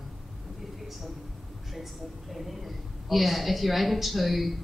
yeah, if you're able to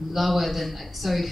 lower than so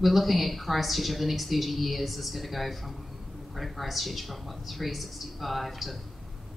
we're looking at Christchurch over the next 30 years is going to go from Greater Christchurch from what 365 to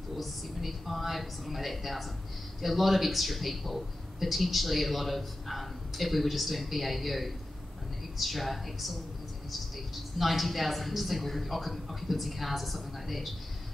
475 or something like that thousand. There are a lot of extra people, potentially a lot of um, if we were just doing BAU, an extra Excel, it's just 90,000 single occupancy cars or something like that.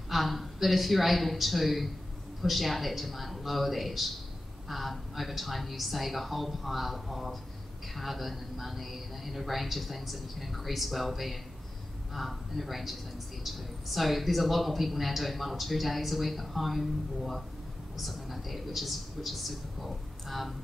Um, but if you're able to push out that demand or lower that, um, over time you save a whole pile of carbon and money and, and a range of things, and you can increase well-being um, and a range of things there too. So there's a lot more people now doing one or two days a week at home or or something like that, which is which is super cool. Um,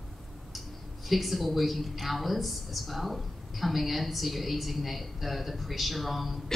flexible working hours as well coming in, so you're easing that the, the pressure on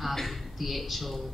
um, the actual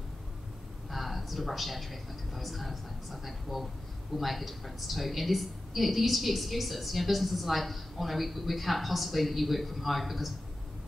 uh, sort of rush hour traffic and those kind of things. I think will will make a difference too. And there's you know, there used to be excuses. You know, businesses are like, oh no, we, we can't possibly let you work from home because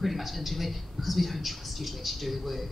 pretty much internally because we don't trust you to actually do the work.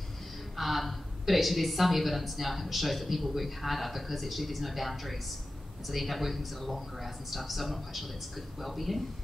Um, but actually, there's some evidence now which shows that people work harder because actually there's no boundaries, and so they end up working sort of longer hours and stuff. So I'm not quite sure that's good well-being.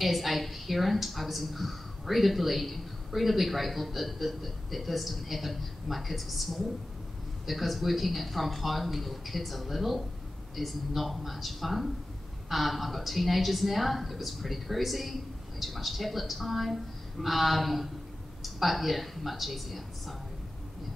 As a parent, I was incredibly, incredibly grateful that, that, that, that this didn't happen when my kids were small, because working from home when your kids are little is not much fun. Um, I've got teenagers now. It was pretty cruisy, way too much tablet time. Um, but yeah, much easier. So yeah.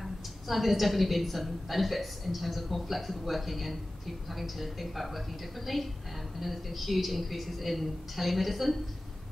Um, so I think there's definitely been some benefits in terms of more flexible working and people having to think about working differently. Um, I know there's been huge increases in telemedicine.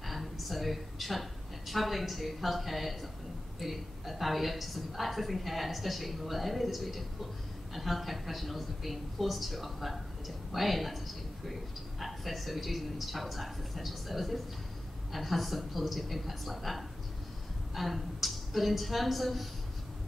Um, so tra- travelling to healthcare is often really a barrier to some people accessing care, especially in rural areas, it's really difficult. And healthcare professionals have been forced to offer in a different way, and that's actually improved access, so reducing the need to travel to access essential services, and has some positive impacts like that. Um, but in terms of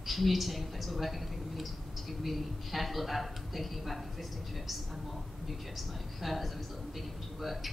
commuting, flexible working, I think we need to be really careful about thinking about existing trips and what new trips might occur as a result of being able to work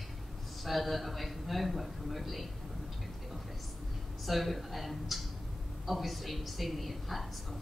further away from home, work remotely, and not have to go to the office. So um, obviously we've seen the impacts of,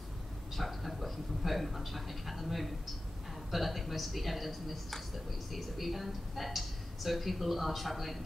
of working from home on traffic at the moment. But I think most of the evidence in this suggests that what you see is a rebound effect. So if people are travelling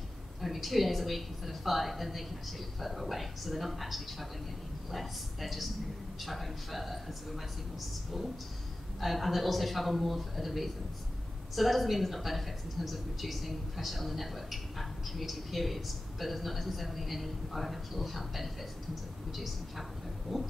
only two days a week instead of five, then they can actually live further away. So they're not actually travelling any less, they're just travelling further, and so we might see more school. Um, and they'll also travel more for other reasons. So that doesn't mean there's not benefits in terms of reducing pressure on the network at commuting periods, but there's not necessarily any environmental health benefits in terms of reducing travel overall.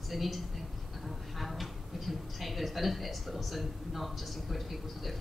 So we need to think about how we can take those benefits, but also not just encourage people to live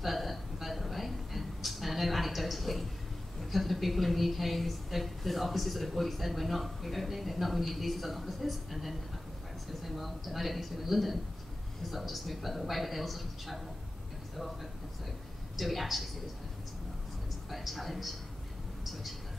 further and further away. And, I know anecdotally, a couple of people in the UK, there's offices that have already said we're not reopening, they've not renewed leases on offices, and then a couple of friends are saying, well, I don't need to live in London, because will just move further away, but they also have to travel every so often. And so, do we actually see those benefits or not? So it's quite a challenge to achieve that.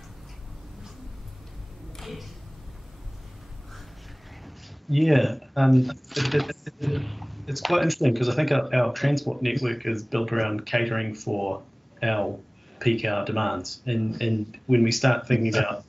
Yeah, um, it, it, it, it's quite interesting because I think our, our, transport network is built around catering for our peak hour demands. And, and when we start thinking about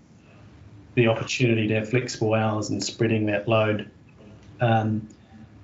the opportunity to have flexible hours and spreading that load, um,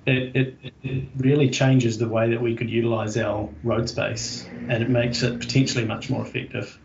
it, it, really changes the way that we could utilise our road space and it makes it potentially much more effective.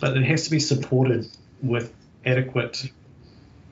But it has to be supported with adequate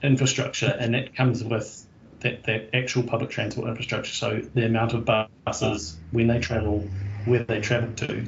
infrastructure, and that comes with that, that actual public transport infrastructure. So the amount of buses when they travel, where they travel to,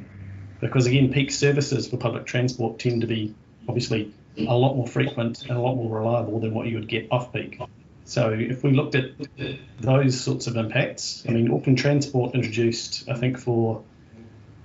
because again, peak services for public transport tend to be obviously a lot more frequent and a lot more reliable than what you would get off peak. So if we looked at those sorts of impacts, I mean, Auckland Transport introduced, I think for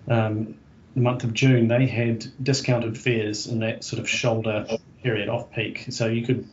um, the month of June, they had discounted fares in that sort of shoulder period off peak. So you could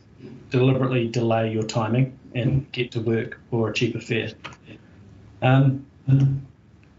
deliberately delay your timing and get to work for a cheaper fare. Um,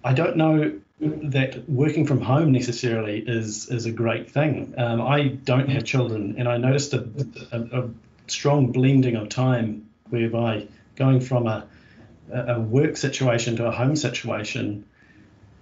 I don't know that working from home necessarily is is a great thing. Um, I don't have children, and I noticed a, a, a, strong blending of time whereby going from a, a work situation to a home situation,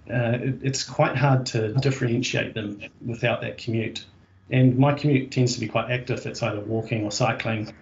uh, it, it's quite hard to differentiate them without that commute. And my commute tends to be quite active. It's either walking or cycling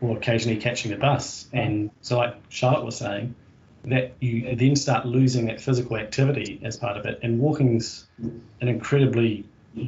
or occasionally catching the bus. And so, like Charlotte was saying, that you then start losing that physical activity as part of it. And walking's an incredibly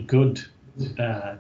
good uh,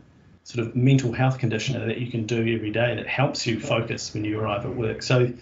sort of mental health conditioner that you can do every day that helps you focus when you arrive at work. So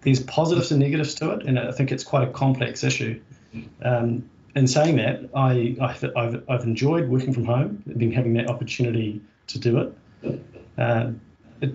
there's positives and negatives to it, and I think it's quite a complex issue. Um, in saying that, I, I have I've enjoyed working from home, been having that opportunity to do it. Uh, it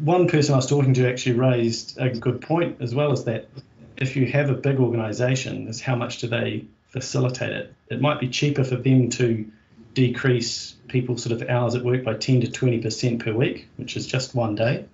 one person I was talking to actually raised a good point as well as that if you have a big organisation, is how much do they facilitate it? It might be cheaper for them to decrease people's sort of hours at work by 10 to 20% per week, which is just one day.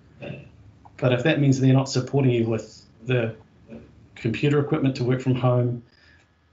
But if that means they're not supporting you with the computer equipment to work from home,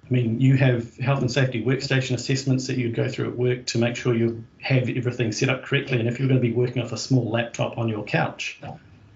I mean, you have health and safety workstation assessments that you go through at work to make sure you have everything set up correctly. And if you're going to be working off a small laptop on your couch,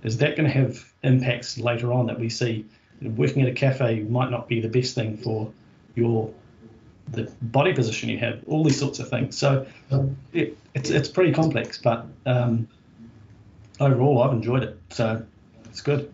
is that going to have impacts later on that we see? Working at a cafe might not be the best thing for your the body position you have, all these sorts of things. So it, it's it's pretty complex, but um, overall, I've enjoyed it. So it's good.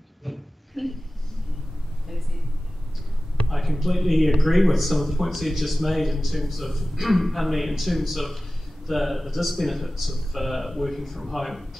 I completely agree with some of the points you just made in terms of, me, in terms of the, the disbenefits of uh, working from home.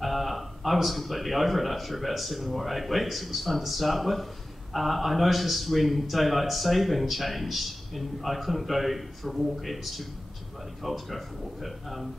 Uh, I was completely over it after about seven or eight weeks. It was fun to start with. Uh, I noticed when daylight saving changed, and I couldn't go for a walk, it was too, too bloody cold to go for a walk at um,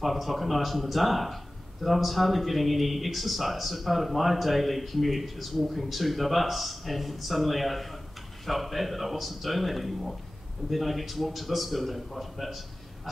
five o'clock at night in the dark, that I was hardly getting any exercise. So part of my daily commute is walking to the bus, and suddenly I, felt bad that I wasn't doing that anymore. And then I get to walk to this building quite a bit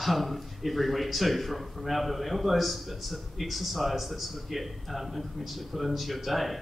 um, every week too from, from our building. All those bits of exercise that sort of get um, incrementally put into your day.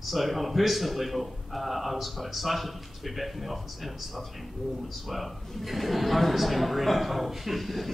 So on a personal level, uh, I was quite excited to be back in the office and it's lovely and warm as well. Home has been really cold.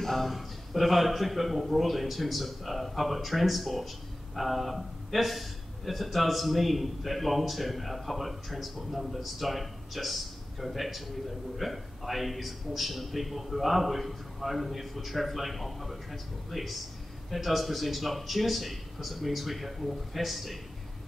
Um, but if I think a bit more broadly in terms of uh, public transport, uh, if if it does mean that long term our public transport numbers don't just go back to where they were, i.e., there's a portion of people who are working from home and therefore travelling on public transport less, that does present an opportunity because it means we have more capacity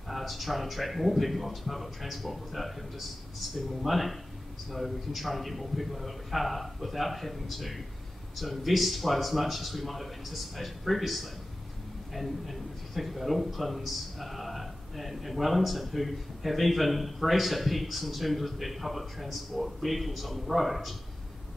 uh, to try and attract more people onto public transport without having to, to spend more money. So we can try and get more people out of the car without having to, to invest quite as much as we might have anticipated previously. And, and if you think about Auckland's uh, and, and, Wellington, who have even greater peaks in terms of their public transport vehicles on the road,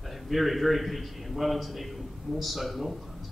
they have very, very peaky, and Wellington even more so than Auckland.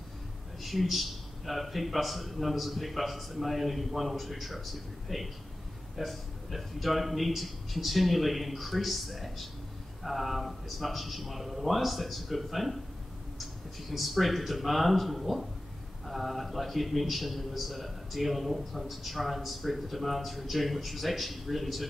A huge uh, peak bus numbers of peak buses that may only do one or two trips every peak. If, if you don't need to continually increase that um, as much as you might have otherwise, that's a good thing. If you can spread the demand more, uh, like you'd mentioned, there was a, a, deal in Auckland to try and spread the demand through June, which was actually really to,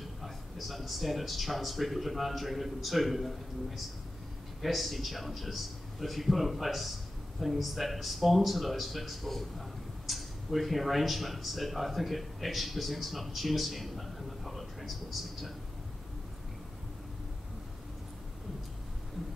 as I understand it, to try and spread the demand during level two without having massive capacity challenges. But if you put in place things that respond to those flexible um, working arrangements, it, I think it actually presents an opportunity in the, in the public transport sector.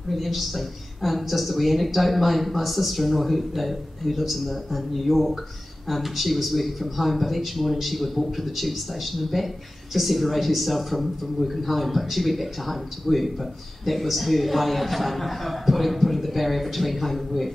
really interesting. Um, just a wee anecdote. My, my sister-in-law, who uh, who lives in the in New York, um, she was working from home, but each morning she would walk to the tube station and back to separate herself from, from work and home. But she went back to home to work, but that was her way of um, putting putting the barrier between home and work.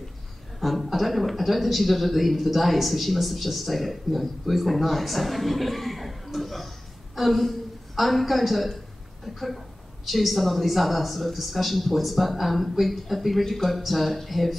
Um, I don't know. What, I don't think she did it at the end of the day, so she must have just stayed at you know work all night. So. Um, I'm going to choose some of these other sort of discussion points, but um, we, it'd be really good to have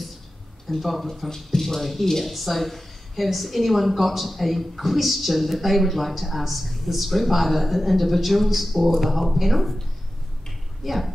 involvement from people over here. So, has anyone got a question that they would like to ask this group, either individuals or the whole panel? Yeah.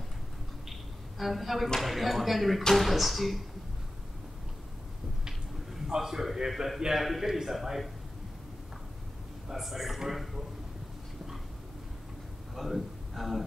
Um, how are we, how are we going to record this? Do you, I'll show it here, but yeah, you could use that mic. That's better for it. Hello. Uh,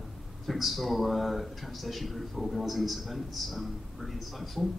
thanks for uh, the Transportation Group for organising this event. It's um, really insightful.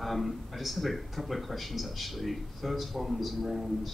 Um, I just had a couple of questions actually. First one was around,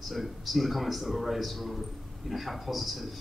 so some of the comments that were raised were, you know, how positive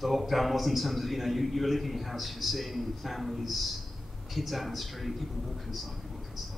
the lockdown was in terms of, you know, you, you were leaving your house, you were seeing families, kids out in the street, people walking inside, all that stuff.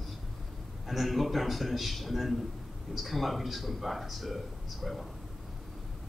And then lockdown finished, and then it was kind of like we just went back to square one.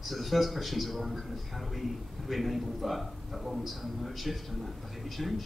So the first question is around kind of how do we how do we enable that, that long-term mode shift and that behaviour change?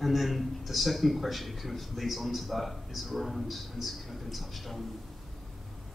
And then the second question that kind of leads on to that is around, and it's kind of been touched on,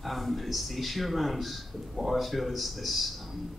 um, and it's the issue around what I feel is this um,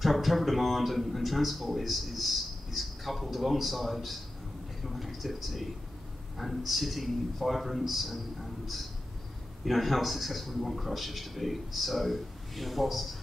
travel, travel demand and, and transport is, is, is coupled alongside um, economic activity and city vibrance and, and you know how successful we want Christchurch to be. So you know whilst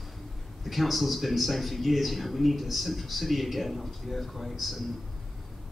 the council's been saying for years, you know, we need a central city again after the earthquakes and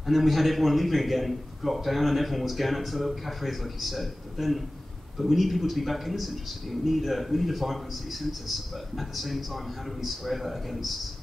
and then we had everyone leaving again, lockdown, and everyone was going out to cafes, like you said. But then, but we need people to be back in the central city. We need a we need a vibrant city centre. So, but at the same time, how do we square that against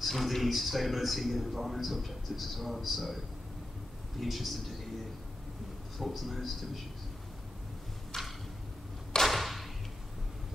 some of the sustainability and environmental objectives as well? So, be interested to hear thoughts on those two issues.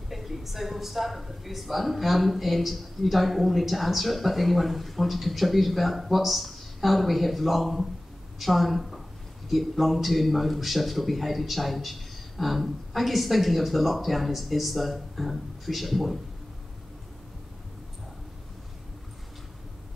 Thank you. So we'll start with the first one, um, and you don't all need to answer it, but anyone want to contribute about what's how do we have long, try and get long-term modal shift or behaviour change? Um, I guess thinking of the lockdown as, as the um, pressure point.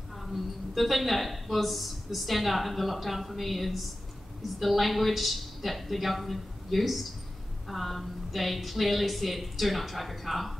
Um, the thing that was the standout in the lockdown for me is is the language that the government used. Um, they clearly said, "Do not drive your car,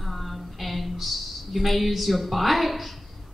um, and you may use your bike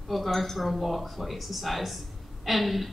or go for a walk for exercise." And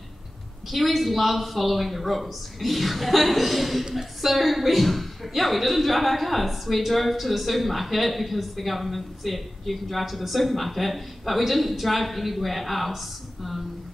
Kiwis love following the rules. so we, yeah, we didn't drive our cars. We drove to the supermarket because the government said you can drive to the supermarket, but we didn't drive anywhere else. Um,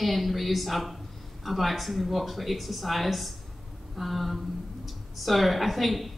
and we used our, our bikes and we walked for exercise. Um, so I think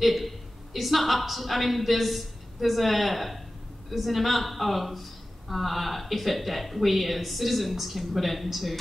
it it's not up to. I mean, there's there's a there's an amount of uh, effort that we as citizens can put into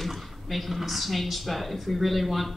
making this change. But if we really want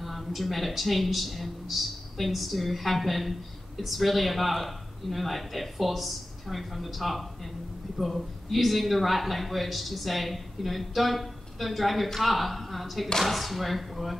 um, dramatic change and things to happen, it's really about you know like that force coming from the top and people using the right language to say you know don't don't drive your car, uh, take the bus to work or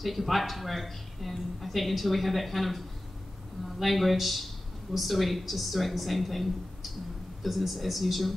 take your bike to work. And I think until we have that kind of uh, language, we'll still be just doing the same thing, uh, business as usual.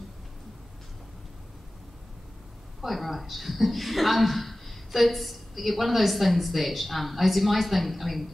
Quite right. um, so it's one of those things that, um, I see my thing, I mean,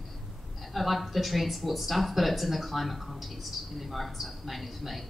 I like the transport stuff, but it's in the climate context, in the environment stuff mainly for me,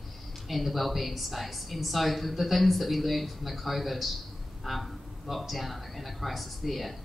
and the well-being space. And so the, the things that we learned from the COVID um, lockdown and the crisis there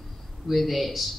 were that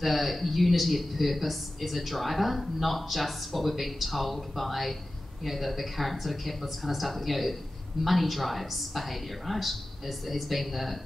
the unity of purpose is a driver, not just what we're being told by, you know, the, the current sort of capitalist kind of stuff. You know, money drives behaviour, right? Has, has been the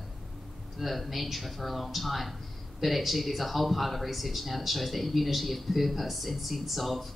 the mantra for a long time. But actually, there's a whole part of research now that shows that unity of purpose and sense of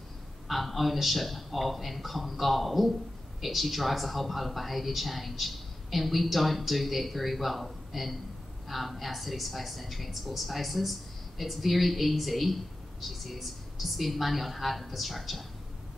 um, ownership of and common goal actually drives a whole part of behaviour change. And we don't do that very well in um, our city spaces and transport spaces. It's very easy, she says, to spend money on hard infrastructure.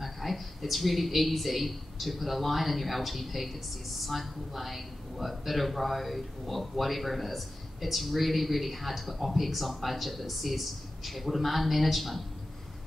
Okay, it's really easy to put a line in your LTP that says cycle lane or bit of road or whatever it is, it's really, really hard to put OPEX on budget that says travel demand management,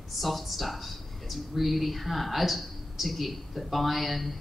soft stuff. It's really hard to get the buy-in.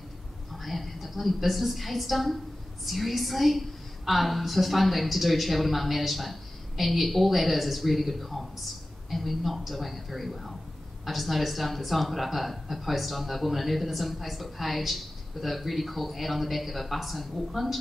Oh man, the bloody business case done? Seriously? Um, for funding to do travel demand management. And yet all that is is really good comms. And we're not doing it very well. I just noticed um, that someone put up a, a post on the Women in Urbanism Facebook page with a really cool ad on the back of a bus in Auckland.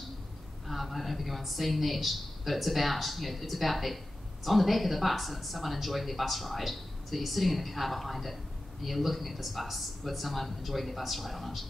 Um, I don't know if anyone's seen that, but it's about you know it's about that. It's on the back of the bus and it's someone enjoying their bus ride. So you're sitting in the car behind it and you're looking at this bus with someone enjoying their bus ride on it,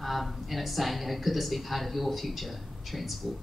um, and it's saying, you know, could this be part of your future transport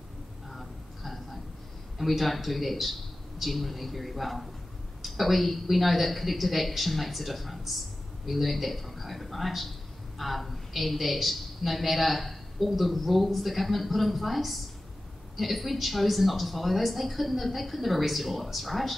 um, kind of thing? And we don't do that generally very well. But we, we know that collective action makes a difference. We learned that from COVID, right? Um, and that no matter all the rules the government put in place, you know, if we'd chosen not to follow those, they couldn't have, they couldn't have arrested all of us, right?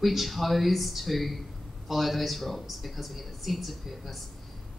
We chose to follow those rules because we had a sense of purpose.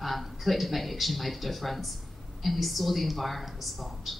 Um, collective action made a difference, and we saw the environment respond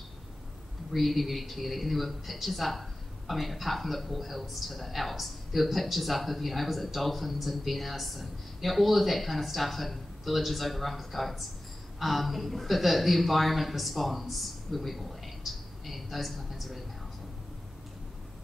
really, really clearly. And there were pictures up. I mean, apart from the Port Hills to the Alps, there were pictures up of you know, was it dolphins in Venice and you know all of that kind of stuff, and villages overrun with goats. Um, but the, the environment responds when we all act, and those kind of things are really powerful.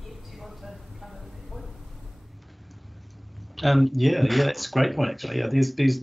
Yeah, do you want to come in that point? Um, yeah, yeah, that's a great point actually. Yeah, there's there's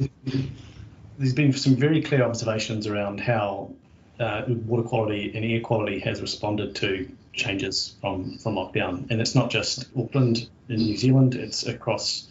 there's been some very clear observations around how uh, water quality and air quality has responded to changes from from lockdown, and it's not just Auckland in New Zealand; it's across.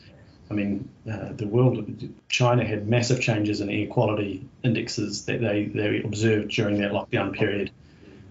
I mean, uh, the world. China had massive changes in air quality indexes that they they observed during that lockdown period.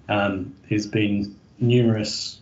Um, there's been numerous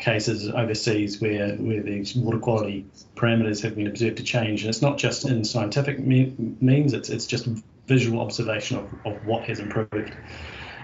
cases overseas where, where these water quality parameters have been observed to change. And it's not just in scientific me- means, it's, it's just visual observation of, of what has improved.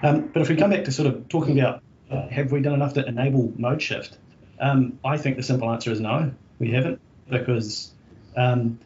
Um, but if we come back to sort of talking about uh, have we done enough to enable mode shift, um, I think the simple answer is no, we haven't, because um,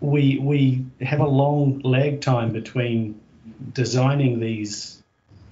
we, we have a long lag time between designing these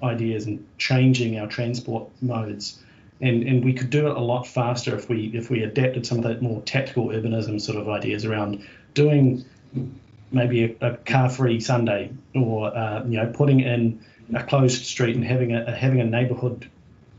ideas and changing our transport modes and and we could do it a lot faster if we if we adapted some of that more tactical urbanism sort of ideas around doing maybe a, a car-free Sunday or uh, you know putting in a closed street and having a having a neighbourhood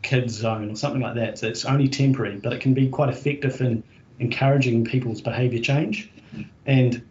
kids zone or something like that. So it's only temporary, but it can be quite effective in encouraging people's behaviour change. And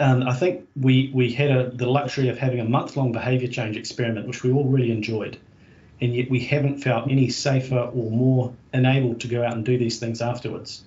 um, I think we we had a, the luxury of having a month-long behaviour change experiment, which we all really enjoyed and yet we haven't felt any safer or more enabled to go out and do these things afterwards.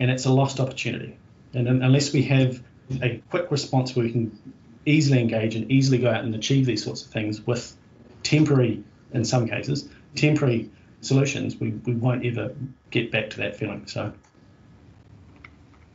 And it's a lost opportunity. And unless we have a quick response where we can easily engage and easily go out and achieve these sorts of things with temporary, in some cases, temporary solutions, we, we won't ever get back to that feeling. So,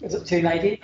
is it too late?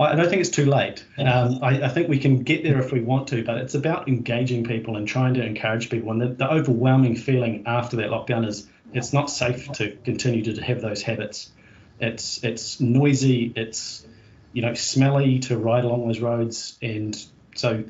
I don't think it's too late. Um, I, I, think we can get there if we want to, but it's about engaging people and trying to encourage people. And the, the, overwhelming feeling after that lockdown is it's not safe to continue to have those habits. It's it's noisy. It's you know smelly to ride along those roads, and so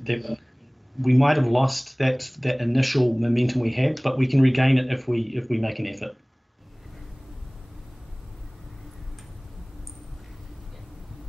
we might have lost that that initial momentum we had, but we can regain it if we if we make an effort.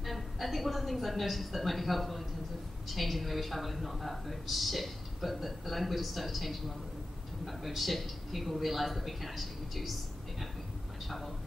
Um, I think one of the things I've noticed that might be helpful in terms of changing the way we travel is not about mode shift, but that the language has started changing rather than talking about mode shift. People realise that we can actually reduce the amount we might travel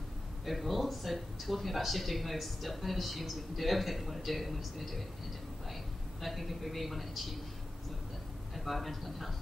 overall. So talking about shifting modes still kind of assumes we can do everything we want to do and we're just going to do it in a different way. But I think if we really want to achieve sort of the environmental and health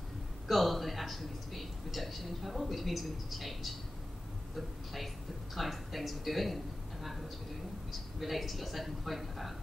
goal, then it actually needs to be reduction in travel, which means we need to change the place, the kinds of things we're doing and, and how much we're doing which relates to your second point about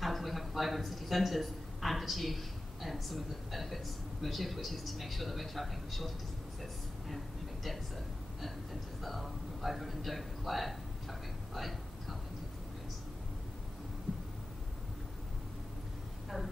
how can we have vibrant city centres and achieve um, some of the benefits of shift, which is to make sure that we're travelling shorter distances and having denser um, centres that are more vibrant and don't require travelling by carbon intensive. Um,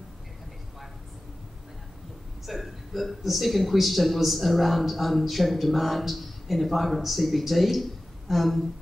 so the, the second question was around um, travel demand in a vibrant CBD. Um,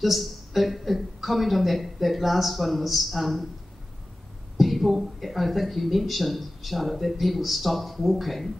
just a, a, comment on that, that last one was um, people, I think you mentioned, Charlotte, that people stopped walking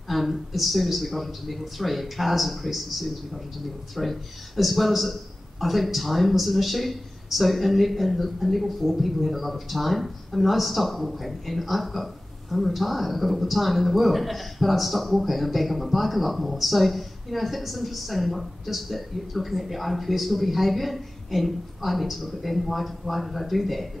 um, as soon as we got into level three, and cars increased as soon as we got into level three, as well as I think time was an issue. So in, le- in, the, in level four, people had a lot of time. I mean, I stopped walking, and I've got I'm retired. I've got all the time in the world, but I've stopped walking. I'm back on my bike a lot more. So you know, I think it's interesting, not just that you're looking at your own personal behaviour, and I need to look at them. Why, why did I do that? And,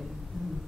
um,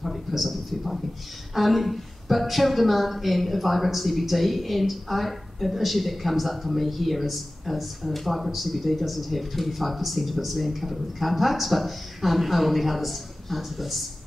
probably because I'm a few biking. Um, but travel demand and a vibrant CBD, and I, an issue that comes up for me here is, is a vibrant CBD doesn't have 25% of its land covered with car parks, but um, I will let others answer this.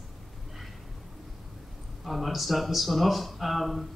I might start this one off. Um,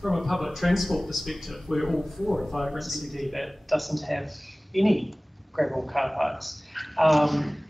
from a public transport perspective, we're all for a vibrant CBD that doesn't have any gravel car parks. Um,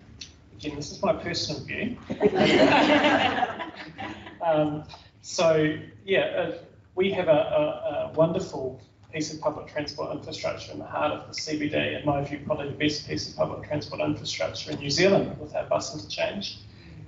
again, this is my personal view. so, yeah, uh, we have a, a, a, wonderful piece of public transport infrastructure in the heart of the CBD, in my view, probably the best piece of public transport infrastructure in New Zealand with our bus interchange.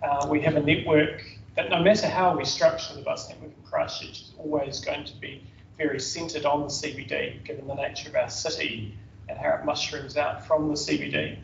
Uh, we have a network that no matter how we structure the bus network in Christchurch is always going to be very centred on the CBD, given the nature of our city and how it mushrooms out from the CBD.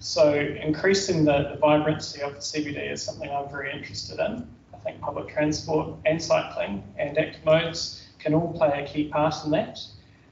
So increasing the, the vibrancy of the CBD is something I'm very interested in. I think public transport and cycling and active modes can all play a key part in that.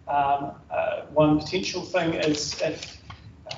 Um, uh, one potential thing is if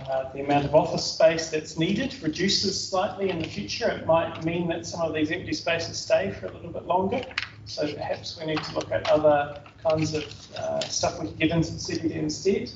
uh, the amount of office space that's needed reduces slightly in the future. It might mean that some of these empty spaces stay for a little bit longer. So perhaps we need to look at other kinds of uh, stuff we can get into the CBD instead.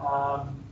Um,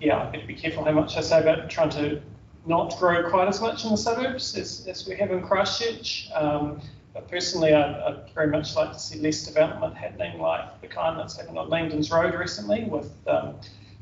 yeah, I better be careful how much I say about trying to not grow quite as much in the suburbs as, as we have in Christchurch. Um, but personally, I, would very much like to see less development happening like the kind that's happened on Langdons Road recently with um,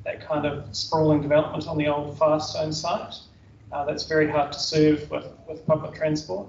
that kind of sprawling development on the old Firestone site. Uh, that's very hard to serve with, with public transport.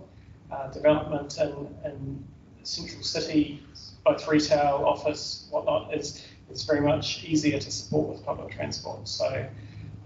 Uh, development in, in central city, both retail, office, whatnot, is, is very much easier to support with public transport. So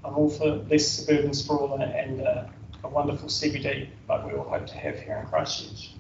I'm all for less suburban sprawl and, uh, a wonderful CBD like we all hope to have here in Christchurch.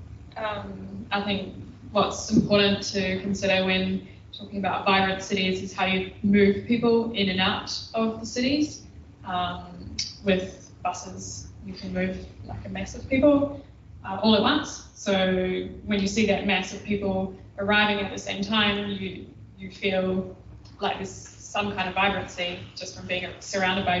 Um, I think what's important to consider when talking about vibrant cities is how you move people in and out of the cities. Um, with buses, you can move like a mass of people uh, all at once. So when you see that mass of people arriving at the same time, you you feel like there's some kind of vibrancy just from being surrounded by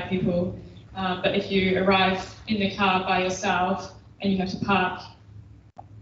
people. Um, but if you arrive in the car by yourself and you have to park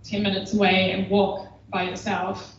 10 minutes away and walk by yourself,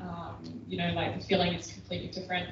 um, you know, like the feeling is completely different.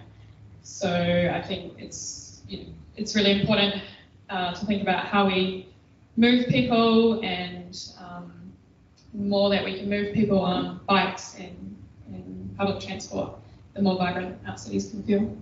So I think it's you know, it's really important uh, to think about how we move people and um, more that we can move people on bikes and, and public transport, the more vibrant our cities can feel.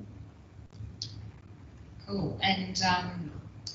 Cool. And um,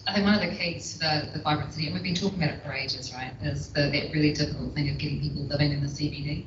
I think one of the keys to the, the vibrant city, and we've been talking about it for ages, right, is the, that really difficult thing of getting people living in the CBD.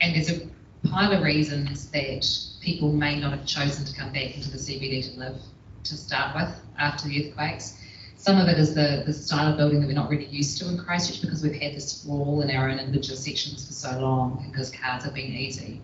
And there's a pile of reasons that people may not have chosen to come back into the CBD to live to start with after the earthquakes. Some of it is the, the style of building that we're not really used to in Christchurch because we've had this sprawl in our own individual sections for so long because cars have been easy.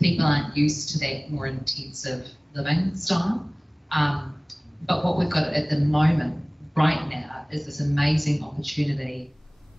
People aren't used to that more intensive living style. Um, but what we've got at the moment, right now, is this amazing opportunity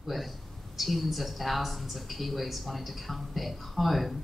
with tens of thousands of Kiwis wanting to come back home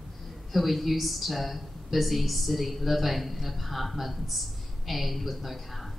who are used to busy city living in apartments and with no car.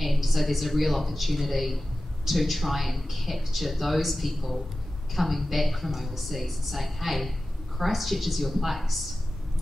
And so there's a real opportunity to try and capture those people coming back from overseas and saying, hey, Christchurch is your place,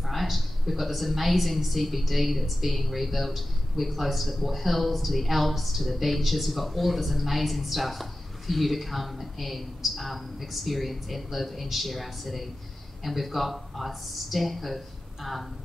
right? We've got this amazing CBD that's being rebuilt. We're close to the Port Hills, to the Alps, to the beaches. We've got all of this amazing stuff for you to come and um, experience and live and share our city. And we've got a stack of um,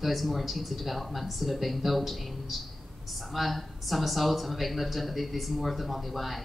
those more intensive developments that are being built and some are, some are sold, some are being lived in, but there's more of them on their way.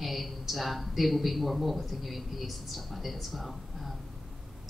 And um, there will be more and more with the new NPS and stuff like that as well, um,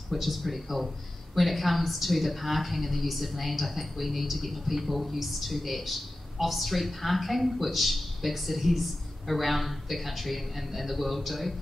which is pretty cool. When it comes to the parking and the use of land, I think we need to get more people used to that off-street parking, which big cities around the country and, and, and the world do.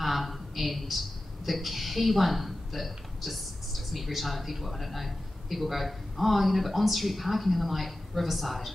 Um, and the key one that just sticks me every time people, I don't know, people go, oh, you know, but on-street parking, and I'm like, Riverside.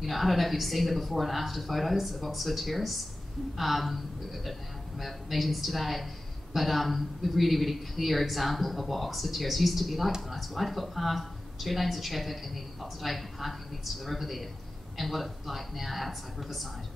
You know, I don't know if you've seen the before and after photos of Oxford Terrace um, at our meetings today, but um, a really, really clear example of what Oxford Terrace used to be like, a nice wide footpath, two lanes of traffic, and then lots of vacant parking next to the river there, and what it's like now outside Riverside.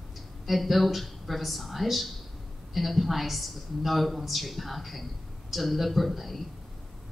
They built Riverside in a place with no on-street parking deliberately,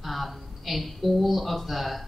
um, and all of the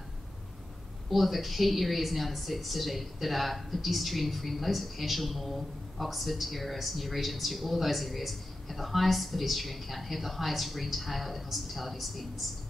all of the key areas now in the city that are pedestrian friendly, so Cashel Mall, Oxford Terrace, New Regent Street, all those areas have the highest pedestrian count, have the highest retail and hospitality spends.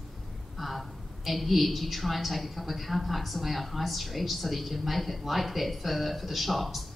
Um, and yet you try and take a couple of car parks away on High Street so that you can make it like that for the, for the shops.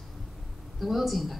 The world's ending.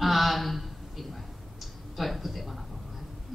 Um, anyway, don't put that one up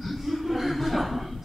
online.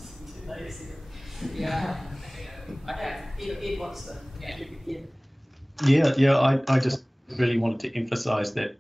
yeah. Okay, Ed, Ed wants to. Yeah. Yeah, yeah. I, I just really wanted to emphasise that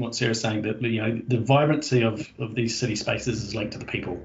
what Sara's saying that you know the vibrancy of, of these city spaces is linked to the people,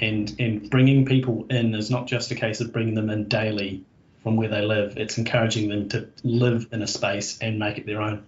and and bringing people in is not just a case of bringing them in daily from where they live. It's encouraging them to live in a space and make it their own.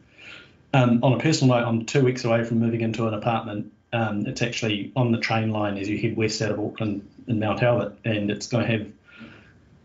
Um, on a personal note, I'm two weeks away from moving into an apartment. Um, it's actually on the train line as you head west out of Auckland in Mount Albert, and it's going to have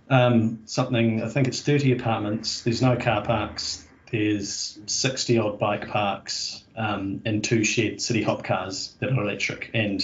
um, something. I think it's 30 apartments. There's no car parks. There's 60 odd bike parks um, and two shared Cityhop cars that are electric. And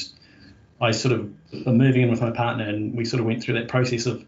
I sort of am moving in with my partner, and we sort of went through that process of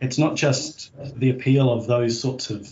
it's not just the appeal of those sorts of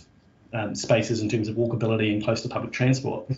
um, spaces in terms of walkability and close to public transport.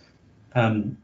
Um,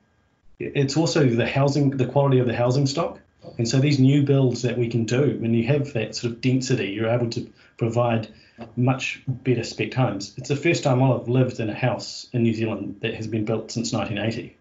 it's also the housing, the quality of the housing stock. And so these new builds that we can do, when you have that sort of density, you're able to provide much better spec homes. It's the first time I've lived in a house in New Zealand that has been built since 1980.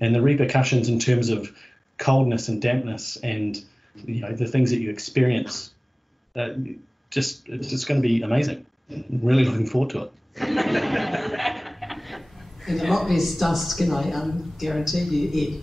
And the repercussions in terms of coldness and dampness and you know the things that you experience, uh, just it's just going to be amazing. I'm really looking forward to it. and a lot less dust, can I um, guarantee you, Ed.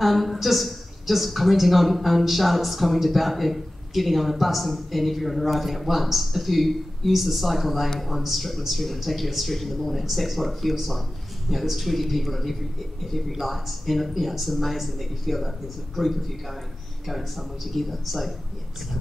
Um, just just commenting on um, Charlotte's comment about uh, getting on a bus and, and, everyone arriving at once. If you use the cycle lane on Strickland Street and take you a street in the mornings, that's what it feels like. You know, there's 20 people at every at every light, and you know, it's amazing that you feel that there's a group of you going going somewhere together. So, yeah. So.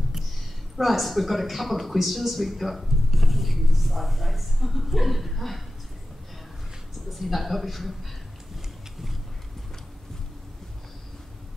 Right, so we've got a couple of questions. We've got.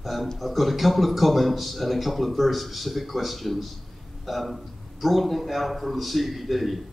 Um, I've got a couple of comments and a couple of very specific questions. Um, broadening out from the CBD,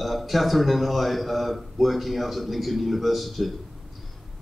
uh, Catherine and I are working out at Lincoln University.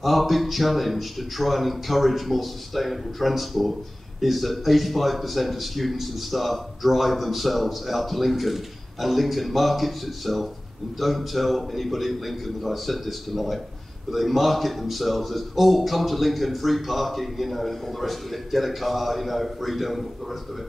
Our big challenge to try and encourage more sustainable transport is that 85% of students and staff drive themselves out to Lincoln, and Lincoln markets itself. And don't tell anybody at Lincoln that I said this tonight, but they market themselves as, oh, come to Lincoln, free parking, you know, and all the rest of it, get a car, you know, freedom, all the rest of it.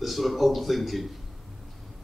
The sort of old thinking.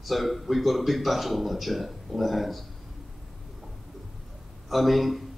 So we've got a big battle on our chair, on our hands. I mean,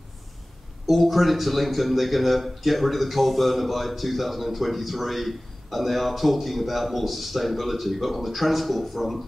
all credit to Lincoln, they're going to get rid of the coal burner by 2023, and they are talking about more sustainability. But on the transport front,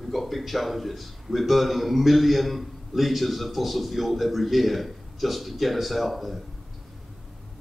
we've got big challenges. We're burning a million litres of fossil fuel every year just to get us out there.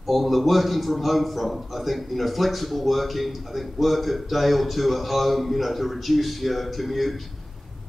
On the working from home front, I think you know flexible working. I think work a day or two at home, you know, to reduce your commute,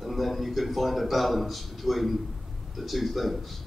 and then you can find a balance between the two things.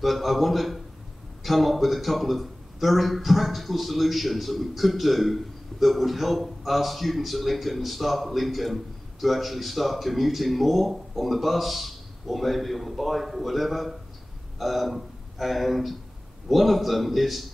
But I want to come up with a couple of very practical solutions that we could do that would help our students at Lincoln, staff at Lincoln, to actually start commuting more on the bus or maybe on the bike or whatever. Um, and one of them is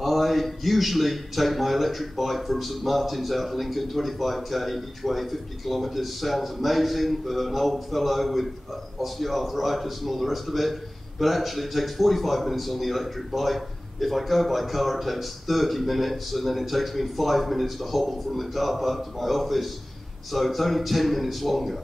I usually take my electric bike from St Martin's out to Lincoln, 25k each way, 50 kilometres. Sounds amazing for an old fellow with uh, osteoarthritis and all the rest of it, but actually it takes 45 minutes on the electric bike. If I go by car, it takes 30 minutes, and then it takes me five minutes to hobble from the car park to my office. So it's only 10 minutes longer.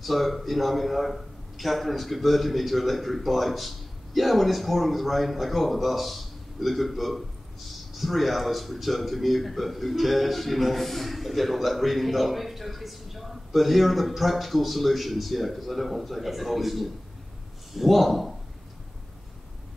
So, you know, I mean, I, Catherine's converted me to electric bikes yeah, when it's pouring with rain, I go on the bus with a good book, three hours return commute, but who cares, you know, I get all that reading done. move to a question, John? But here are the practical solutions, yeah, because I don't want to take up the whole evening. One,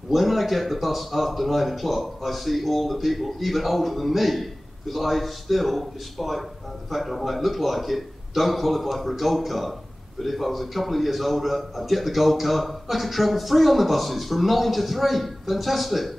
when I get the bus after nine o'clock, I see all the people, even older than me, because I still, despite uh, the fact I might look like it, don't qualify for a gold card. But if I was a couple of years older, I'd get the gold card. I could travel free on the buses from nine to three. Fantastic.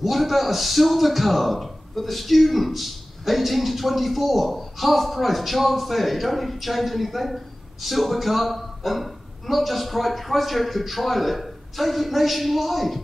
What about a silver card for the students, 18 to 24, half price, child fare, you don't need to change anything, silver card, and not just Christ, Christchurch could trial it, take it nationwide.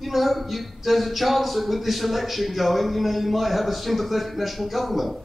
You know, you, there's a chance that with this election going, you know, you might have a sympathetic national government.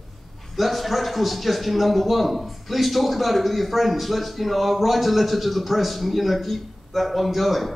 That's practical suggestion number one. Please talk about it with your friends. Let's, you know, I'll write a letter to the press and, you know, keep that one going.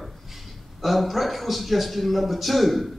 Um, practical suggestion number two.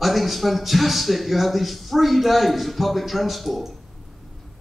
I think it's fantastic you have these free days of public transport.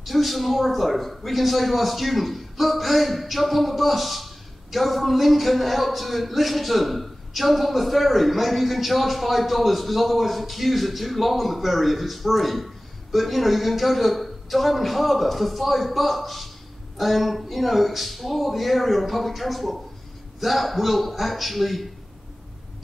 Do some more of those. We can say to our students, look, hey, jump on the bus. Go from Lincoln out to Lyttelton. Jump on the ferry. Maybe you can charge $5 because otherwise the queues are too long on the ferry if it's free. But, you know, you can go to Diamond Harbour for five bucks and, you know, explore the area on public transport. That will actually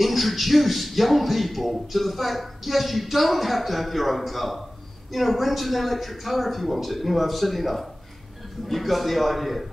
introduce young people to the fact, yes, you don't have to have your own car. You know, rent an electric car if you want it. Anyway, I've said enough. You've got the idea.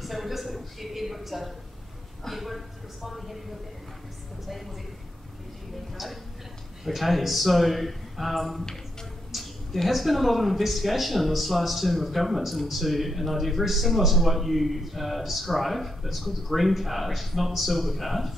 So just, Ed- Edward, uh, Edward responding, happy with that? The team, was it, did you need to? Okay, so um, there has been a lot of investigation in this last term of government into an idea very similar to what you uh, describe. It's called the green card, not the silver card.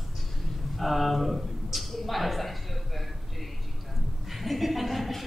Um, It might have something to do with the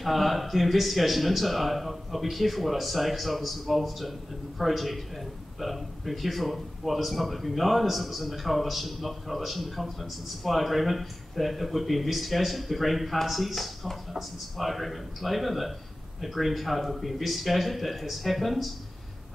uh, the investigation into it, I, I'll, I'll be careful what I say because I was involved in, in the project, and but I'm being careful what is publicly known as it was in the coalition, not the coalition, the confidence and supply agreement that it would be investigated. The Green Party's confidence and supply agreement with Labour that a green card would be investigated. That has happened.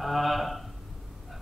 Uh,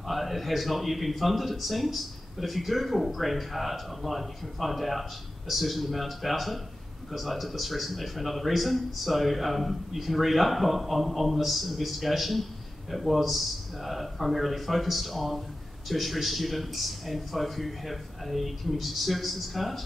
it has not yet been funded, it seems. But if you Google green card online, you can find out a certain amount about it because I did this recently for another reason. So um, you can read up on, on, on this investigation. It was uh, primarily focused on tertiary students and folk who have a community services card,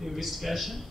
the investigation.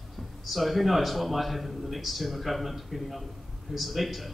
So who knows what might happen in the next term of government depending on who's elected.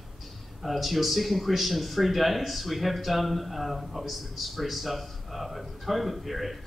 Uh, to your second question, free days. We have done, um, obviously, this free stuff over the COVID period.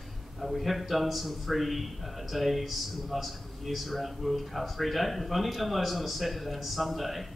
Uh, we have done some free uh, days in the last couple of years around World Car Free Day. We've only done those on a Saturday and Sunday,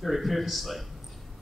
very purposely,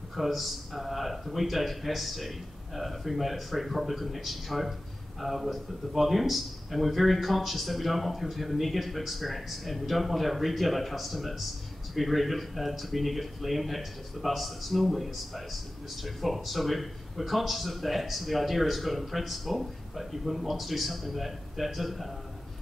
because uh, the weekday capacity, uh, if we made it free, probably couldn't actually cope uh, with the, the volumes. And we're very conscious that we don't want people to have a negative experience, and we don't want our regular customers to be regu- uh, to be negatively impacted if the bus that's normally a space is too full. So we're, we're conscious of that. So the idea is good in principle, but you wouldn't want to do something that that uh,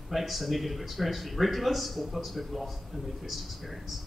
makes a negative experience for your regulars or puts people off in their first experience.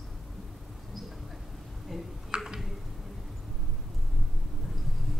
And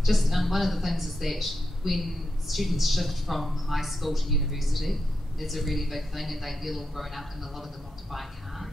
Just um, one of the things is that when students shift from high school to university, it's a really big thing, and they feel all grown up, and a lot of them want to buy a car.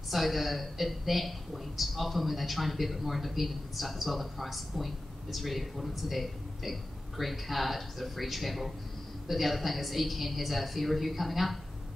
So the at that point, often when they're trying to be a bit more independent and stuff as well, the price point is really important. So that that green card for the free travel. But the other thing is ECAN has a fare review coming up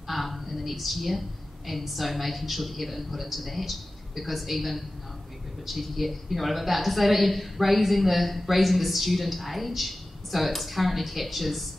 um, in the next year, and so making sure that you have input into that because even no, we're a bit cheeky here, you know what I'm about to say, don't you? Raising the raising the student age. So it's currently captures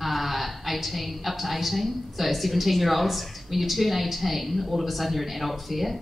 uh, 18 up to 18. So 17 year olds. When you turn 18, all of a sudden you're an adult fare.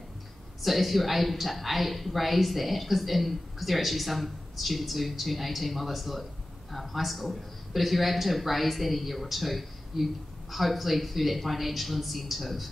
So if you're able to raise that, because because there are actually some students who turn 18 while they're still at um, high school, but if you're able to raise that a year or two, you hopefully through that financial incentive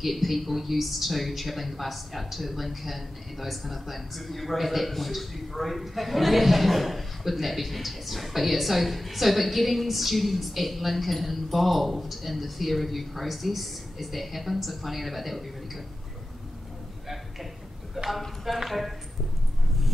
get people used to travelling the bus out to Lincoln and those kind of things Couldn't you raise at that that point. 63? Wouldn't that be fantastic? But yeah, so so but getting students at Lincoln involved in the fare review process as that happens and finding out about that would be really good. Okay, um,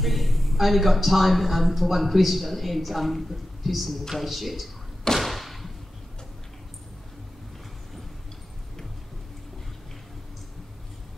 Really? Only got time um, for one question, and um, the person in the grey shirt.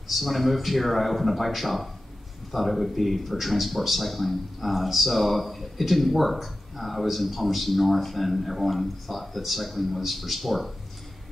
So when I moved here, I opened a bike shop. I thought it would be for transport cycling. Uh, so it didn't work. Uh, I was in Palmerston North, and everyone thought that cycling was for sport.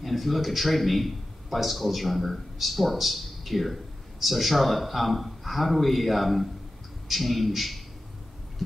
And if you look at Trade Me, bicycles are under sports gear. So Charlotte, um, how do we um, change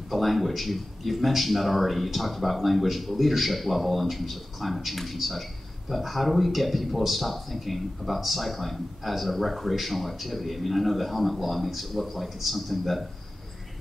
the language? You've, you've mentioned that already. You talked about language at the leadership level in terms of climate change and such. But how do we get people to stop thinking about cycling as a recreational activity? I mean, I know the helmet law makes it look like it's something that,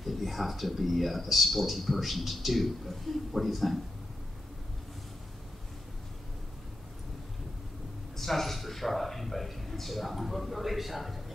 that you have to be a, a sporty person to do. But what do you think? It's not just for Charlotte, anybody can answer that one.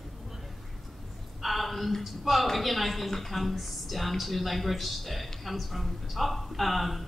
Um, well, again, I think it comes down to language that comes from the top. Um,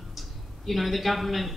you know, the government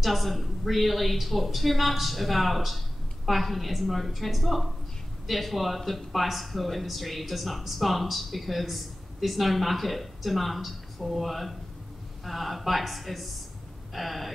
doesn't really talk too much about biking as a mode of transport. Therefore, the bicycle industry does not respond because there's no market demand for uh, bikes as uh,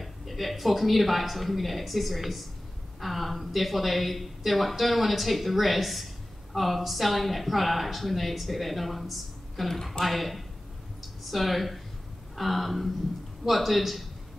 for commuter bikes or commuter accessories. Um, therefore, they, they don't want to take the risk of selling that product when they expect that no one's going to buy it. So, um, what did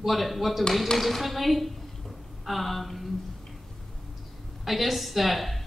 what what do we do differently? Um, I guess that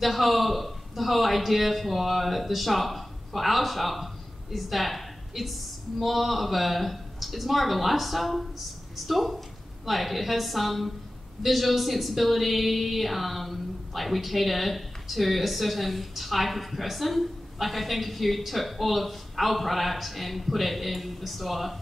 the whole the whole idea for the shop for our shop is that it's more of a it's more of a lifestyle store. Like it has some visual sensibility. Um, like we cater to a certain type of person. Like I think if you took all of our product and put it in the store,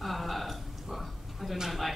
uh, well, I don't know, like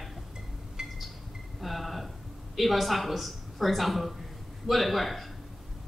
uh, Evo cycles, for example, would it work?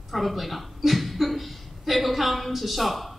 Probably not. People come to shop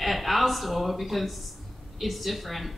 at our store because it's different,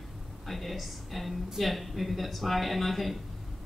I guess, and yeah, maybe that's why. And I think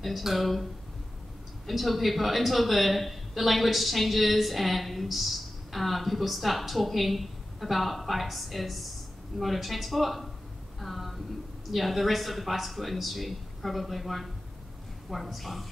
until until people until the the language changes and um, people start talking about bikes as mode of transport, um, yeah, the rest of the bicycle industry probably won't won't respond.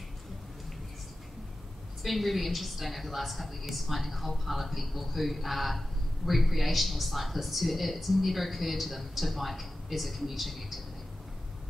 It's been really interesting over the last couple of years finding a whole pile of people who are recreational cyclists who it's never occurred to them to bike as a commuting activity.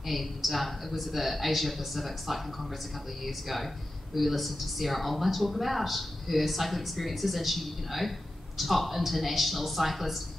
And um, it was at the Asia Pacific Cycling Congress a couple of years ago. We listened to Sarah Ulmer talk about her cycling experiences, and she, you know, top international cyclist,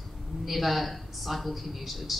never cycle commuted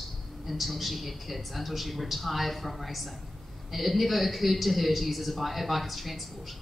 until she had kids, until she retired from racing. And it never occurred to her to use as a bike, a bike as transport.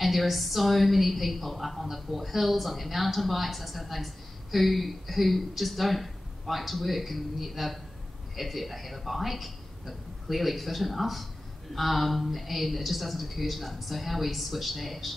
And there are so many people up on the Port Hills, on their mountain bikes, those kind of things, who who just don't bike to work, and yet they have, they have a bike, they're clearly fit enough, um, and it just doesn't occur to them. So how we switch that,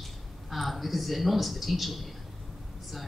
um, because there's enormous potential there. So.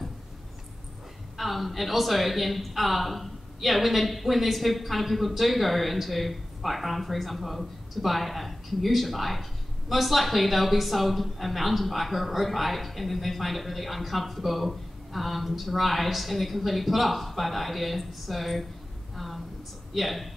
Um, and also again, um, yeah, when they when these people, kind of people do go into Bike Barn, for example, to buy a commuter bike, most likely they'll be sold a mountain bike or a road bike, and then they find it really uncomfortable um, to ride, and they're completely put off by the idea. So, um, so yeah,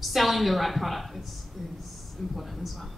selling the right product is, is important as well.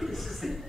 this is an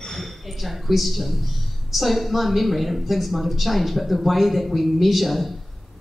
adjunct question. So my memory, and things might have changed, but the way that we measure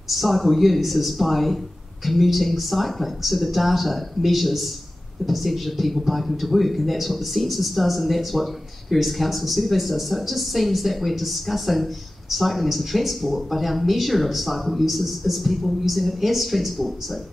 cycle use is by commuting cycling. So the data measures the percentage of people biking to work, and that's what the census does, and that's what various council surveys does. So it just seems that we're discussing cycling as a transport, but our measure of cycle use is, is people using it as transport. So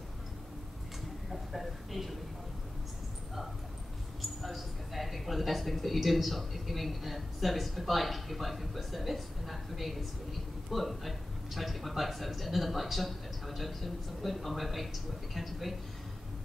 one of the best things that you do in the shop is giving a service a bike your bike in for a service, and that for me is really important. I tried to get my bike serviced at another bike shop at Tower Junction at some point on my way to work at Canterbury,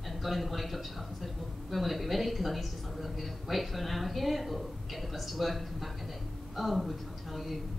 and got in the morning, dropped it off, and said, "Well, when will it be ready? Because I need to decide whether I'm going to wait for an hour here or get the bus to work and come back." And they, "Oh, we can't tell you."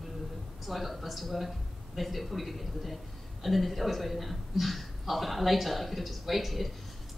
So I got the bus to work. They said it'll probably be the end of the day, and then they said, "Oh, it's ready now." Half an hour later, I could have just waited.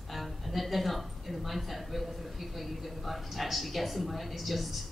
Um, and then they're not in the mindset of realizing that people are using the bike to actually get somewhere. It's just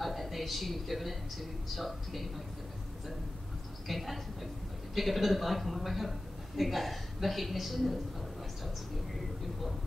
uh, they assume you've driven it to shop to get your bike serviced. So and like, pick up another bike on my way home. I think that recognition of other lifestyles would be really important.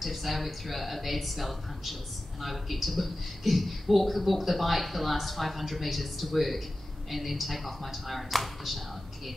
To say I went through a, a bad spell of punctures, and I would get to walk walk the bike the last 500 metres to work, and then take off my tyre and take the shower again,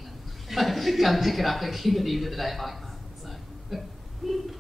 and and pick it up again at the end of the day bike. Do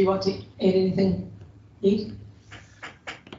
you want to add anything, Ed?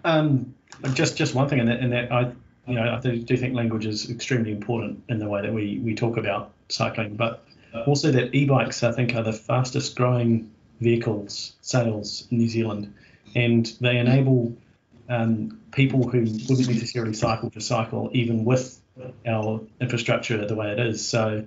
Um, just just one thing in that, that I you know I do, do think language is extremely important in the way that we we talk about cycling, but also that e-bikes I think are the fastest growing vehicles sales in New Zealand, and they enable um, people who wouldn't necessarily cycle to cycle even with our infrastructure the way it is. So,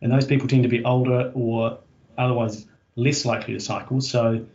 and those people tend to be older or otherwise less likely to cycle. So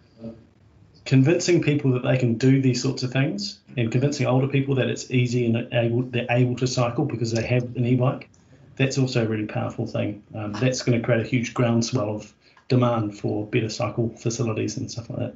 convincing people that they can do these sorts of things and convincing older people that it's easy and able, they're able to cycle because they have an e-bike, that's also a really powerful thing. Um, that's going to create a huge groundswell of demand for better cycle facilities and stuff like that.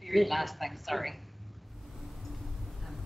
Very last thing, sorry.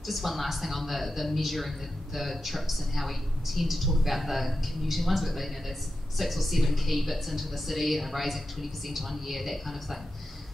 Just one last thing on the, the measuring the, the trips and how we tend to talk about the commuting ones, but you know, there's six or seven key bits into the city and a raising 20% on year, that kind of thing.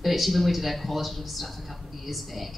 But actually, when we did our qualitative stuff a couple of years back,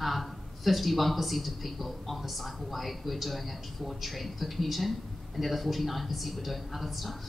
um, 51% of people on the cycleway were doing it for for commuting, and the other 49% were doing other stuff.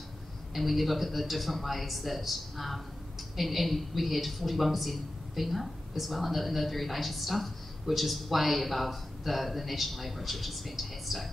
And when you look at the different ways that, um, and, and, we had 41% female as well in the, in the very latest stuff, which is way above the, the national average, which is fantastic.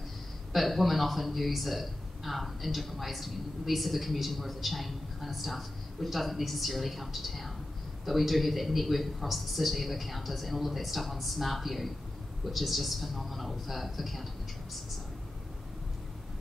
But women often use it um, in different ways, to less of the commuting, more of the chain kind of stuff, which doesn't necessarily come to town. But we do have that network across the city of accountants and all of that stuff on SmartView, which is just phenomenal for, for counting the trips. So.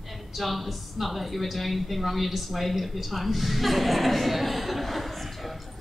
And John, it's not that you were doing anything wrong, you're just way ahead of your time.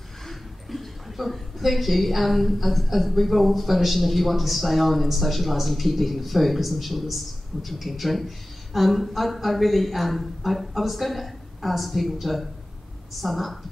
well, thank you. Um, I, I, we've all finished, and if you want to stay on and socialise and keep eating food, because I'm sure there's more drinking drink. Um, I, I, really, um, I, I, was going to ask people to sum up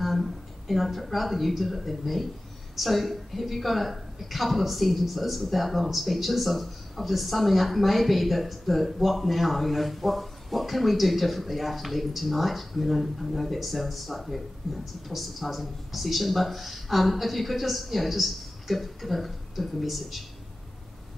um, and I'd rather you did it than me. So have you got a, a, couple of sentences without long speeches of, of just summing up maybe that the what now, you know, what what can we do differently after leaving tonight? I mean, I, I know that sounds like you know, it's a proselytizing session, but um, if you could just, you know, just give, give a bit of a message.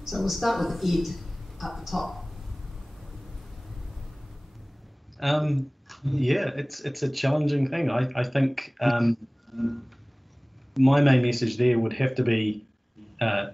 So we'll start with Ed at the top. Um, yeah, it's it's a challenging thing. I, I think um, my main message there would have to be uh,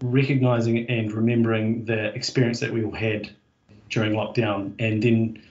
recognizing and remembering the experience that we all had during lockdown, and then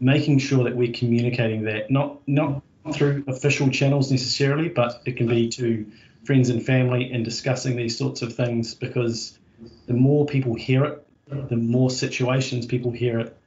making sure that we're communicating that not not through official channels necessarily, but it can be to friends and family and discussing these sorts of things because the more people hear it, the more situations people hear it,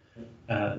uh,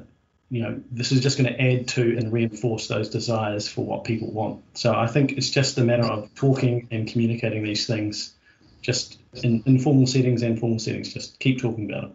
you know, this is just going to add to and reinforce those desires for what people want. So I think it's just a matter of talking and communicating these things, just in informal settings and formal settings. Just keep talking about it.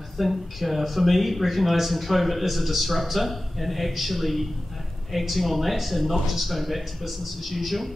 I think uh, for me, recognizing COVID as a disruptor and actually uh, acting on that and not just going back to business as usual.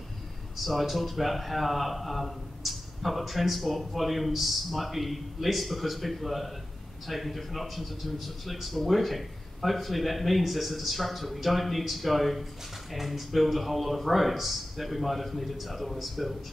So I talked about how um, public transport volumes might be less because people are taking different options in terms of flexible working. Hopefully that means as a disruptor we don't need to go and build a whole lot of roads that we might have needed to otherwise build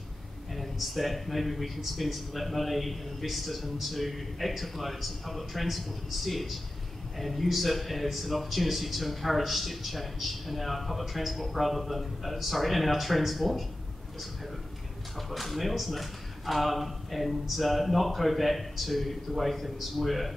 and that maybe we can spend some of that money and invest it into active modes and public transport instead and use it as an opportunity to encourage step change in our public transport rather than, uh, sorry, in our transport, because we have it in public meals, isn't it? um, and uh, not go back to the way things were.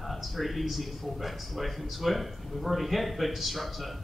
Uh, it's very easy to fall back to the way things were. And we've already had a big disruptor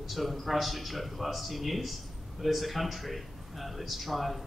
or two in Christchurch over the last 10 years, but as a country, uh, let's try and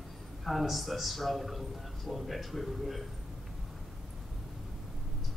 harness this rather than uh, falling back to where we were.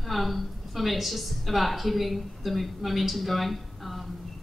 Um, for me, it's just about keeping the momentum going. Um,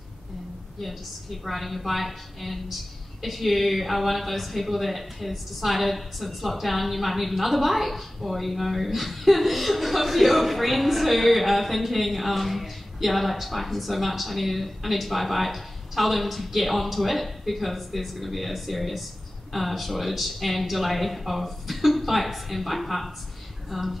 and yeah, just keep riding your bike and if you are one of those people that has decided since lockdown you might need another bike, or you know of your friends who are thinking, um, yeah, I like biking so much, I need I need to buy a bike. Tell them to get onto it because there's going to be a serious uh, shortage and delay of bikes and bike parts. Um,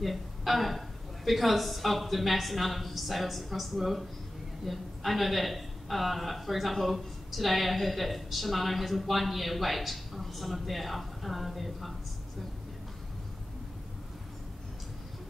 yeah. Uh, because of the mass amount of sales across the world. Yeah, I know that. Uh, for example, today I heard that Shimano has a one-year wait on some of their uh, their parts. So, yeah.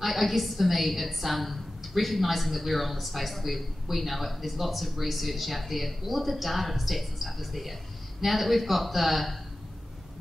I, I guess for me, it's um, recognizing that we're on the space that we, we know it. There's lots of research out there. All of the data, the stats and stuff is there. Now that we've got the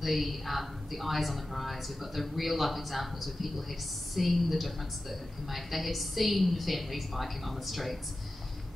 the um, the eyes on the prize, we've got the real life examples where people have seen the difference that it can make. They have seen families biking on the streets.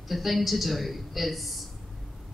The thing to do is,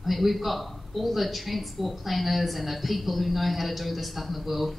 I mean, we've got all the transport planners and the people who know how to do this stuff in the world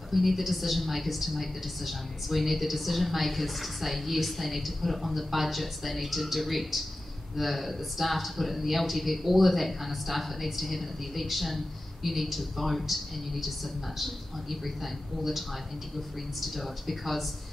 but we need the decision makers to make the decisions. We need the decision makers to say yes, they need to put it on the budgets, they need to direct the, the staff to put it in the LTP, all of that kind of stuff. It needs to happen at the election. You need to vote and you need to submit on everything all the time and get your friends to do it because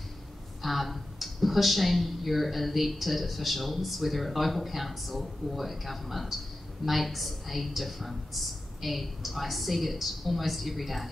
um, pushing your elected officials, whether at local council or at government, makes a difference. And I see it almost every day.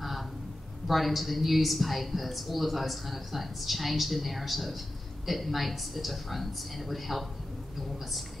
Um, writing to the newspapers, all of those kind of things, change the narrative, it makes a difference and it would help enormously.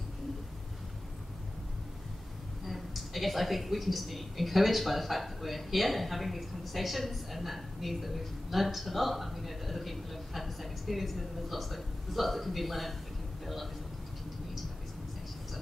Um, I guess I think we can just be encouraged by the fact that we're here and having these conversations, and that means that we've learned a lot, and we know that other people have had the same experiences, and there's lots that there's lots that can be learned. We can build on this and continue to have these conversations. So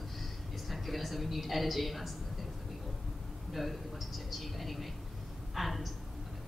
it's kind of given us a renewed energy, and that's the things that we all know that we wanted to achieve anyway. And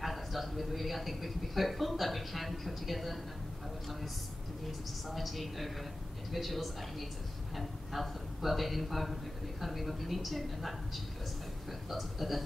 as I started with, really, I think we can be hopeful that we can come together and prioritise the needs of society over individuals and the needs of um, health and well-being and environment over the economy when we need to, and that should give us hope for lots of other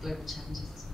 global challenges as well.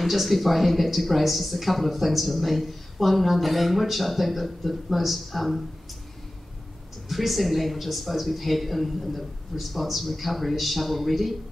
And just before I hand back to Grace, just a couple of things from me. One around the language. I think that the most um, pressing language I suppose we've had in, in the response to recovery is shovel ready.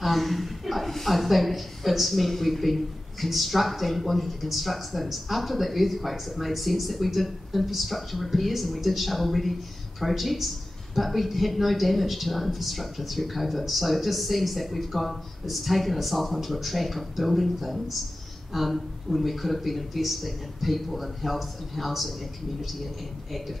Um, I, I, think it's meant we've been constructing, wanting to construct things. After the earthquakes, it made sense that we did infrastructure repairs and we did shovel ready projects, but we had no damage to our infrastructure through COVID. So it just seems that we've gone, it's taken us off onto a track of building things um, when we could have been investing in people and health and housing and community and, and active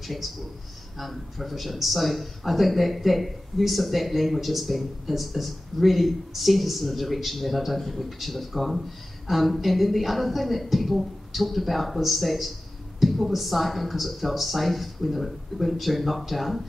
transport um, provisions. So I think that, that use of that language has been has, has really sent us in a direction that I don't think we should have gone. Um, and then the other thing that people talked about was that people were cycling because it felt safe when they were, during lockdown.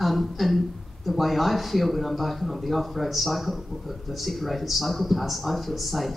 Um, and the way I feel when I'm biking on the off-road cycle, or the, the separated cycle paths, I feel safe.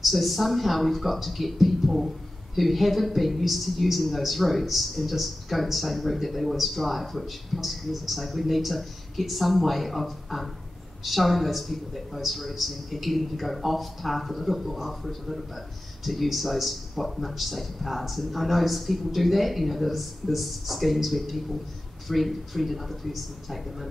So somehow we've got to get people who haven't been used to using those routes and just go the same route that they always drive, which possibly isn't safe. We need to get some way of um, showing those people that those routes and, and, getting to go off path a little or off route a little bit to use those what much safer paths. And I know people do that. You know, there's there's schemes where people friend friend another person and take them in,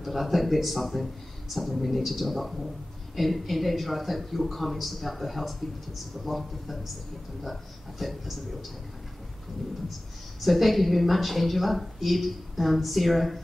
but I think that's something something we need to do a lot more. And, and Andrew, I think your comments about the health benefits of a lot of the things that happened, uh, I think is a real take home for, us. So thank you very much, Angela, Ed, um, Sara,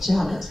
Charlotte,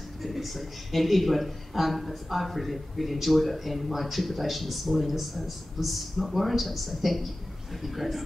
and Edward. Um, I've really, really enjoyed it, and my trepidation this morning is, is, was not warranted. So thank you. Thank you, Grace.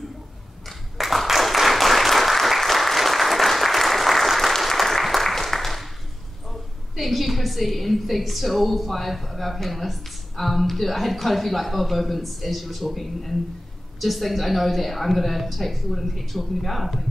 Thank you, Chrissie, and thanks to all five of our panelists. Um, I had quite a few light bulb moments as you were talking, and just things I know that I'm going to take forward and keep talking about. I think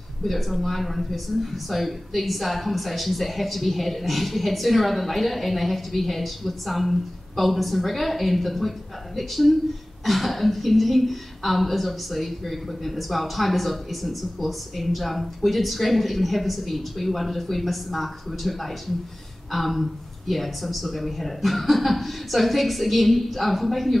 whether it's online or in person. So these are conversations that have to be had, and they have to be had sooner rather than later, and they have to be had with some boldness and rigour. And the point about the election impending um, is obviously very poignant as well. Time is of essence, of course, and um, we did scramble to even have this event. We wondered if we'd missed the mark if we were too late, and um, yeah, so I'm still glad we had it. so thanks again um, for making your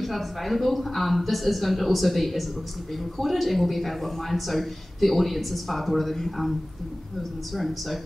yourselves available. Um, this is going to also be, is obviously being recorded and will be available online, so the audience is far broader than, um, than those in this room. So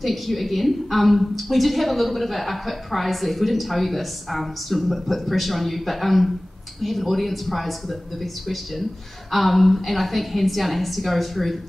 thank you again. Um, we did have a little bit of a, a, quick prize left. We didn't tell you this, um, so put, pressure on you, but um, we have an audience prize for the, the best question. and I think hands down it has to go through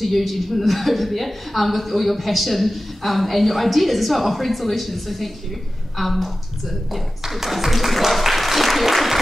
to you, gentlemen over there, um, with all your passion um, and your ideas as well, offering solutions. So thank you. Um, so, yeah, Thank you.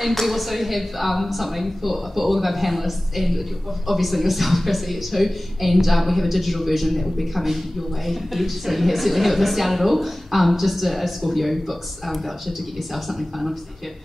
And we also have um, something for, for all of our panellists and obviously yourself, Chrissie, too. And um, we have a digital version that will be coming your way, so you certainly haven't missed out at all. Um, just a, a Scorpio Books um, voucher to get yourself something fun, obviously, if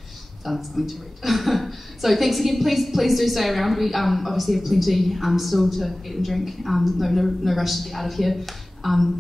you've something to read. so thanks again. Please, please do stay around. We um, obviously have plenty um, still to eat and drink. no, no, no rush to get out of here.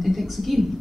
and thanks again.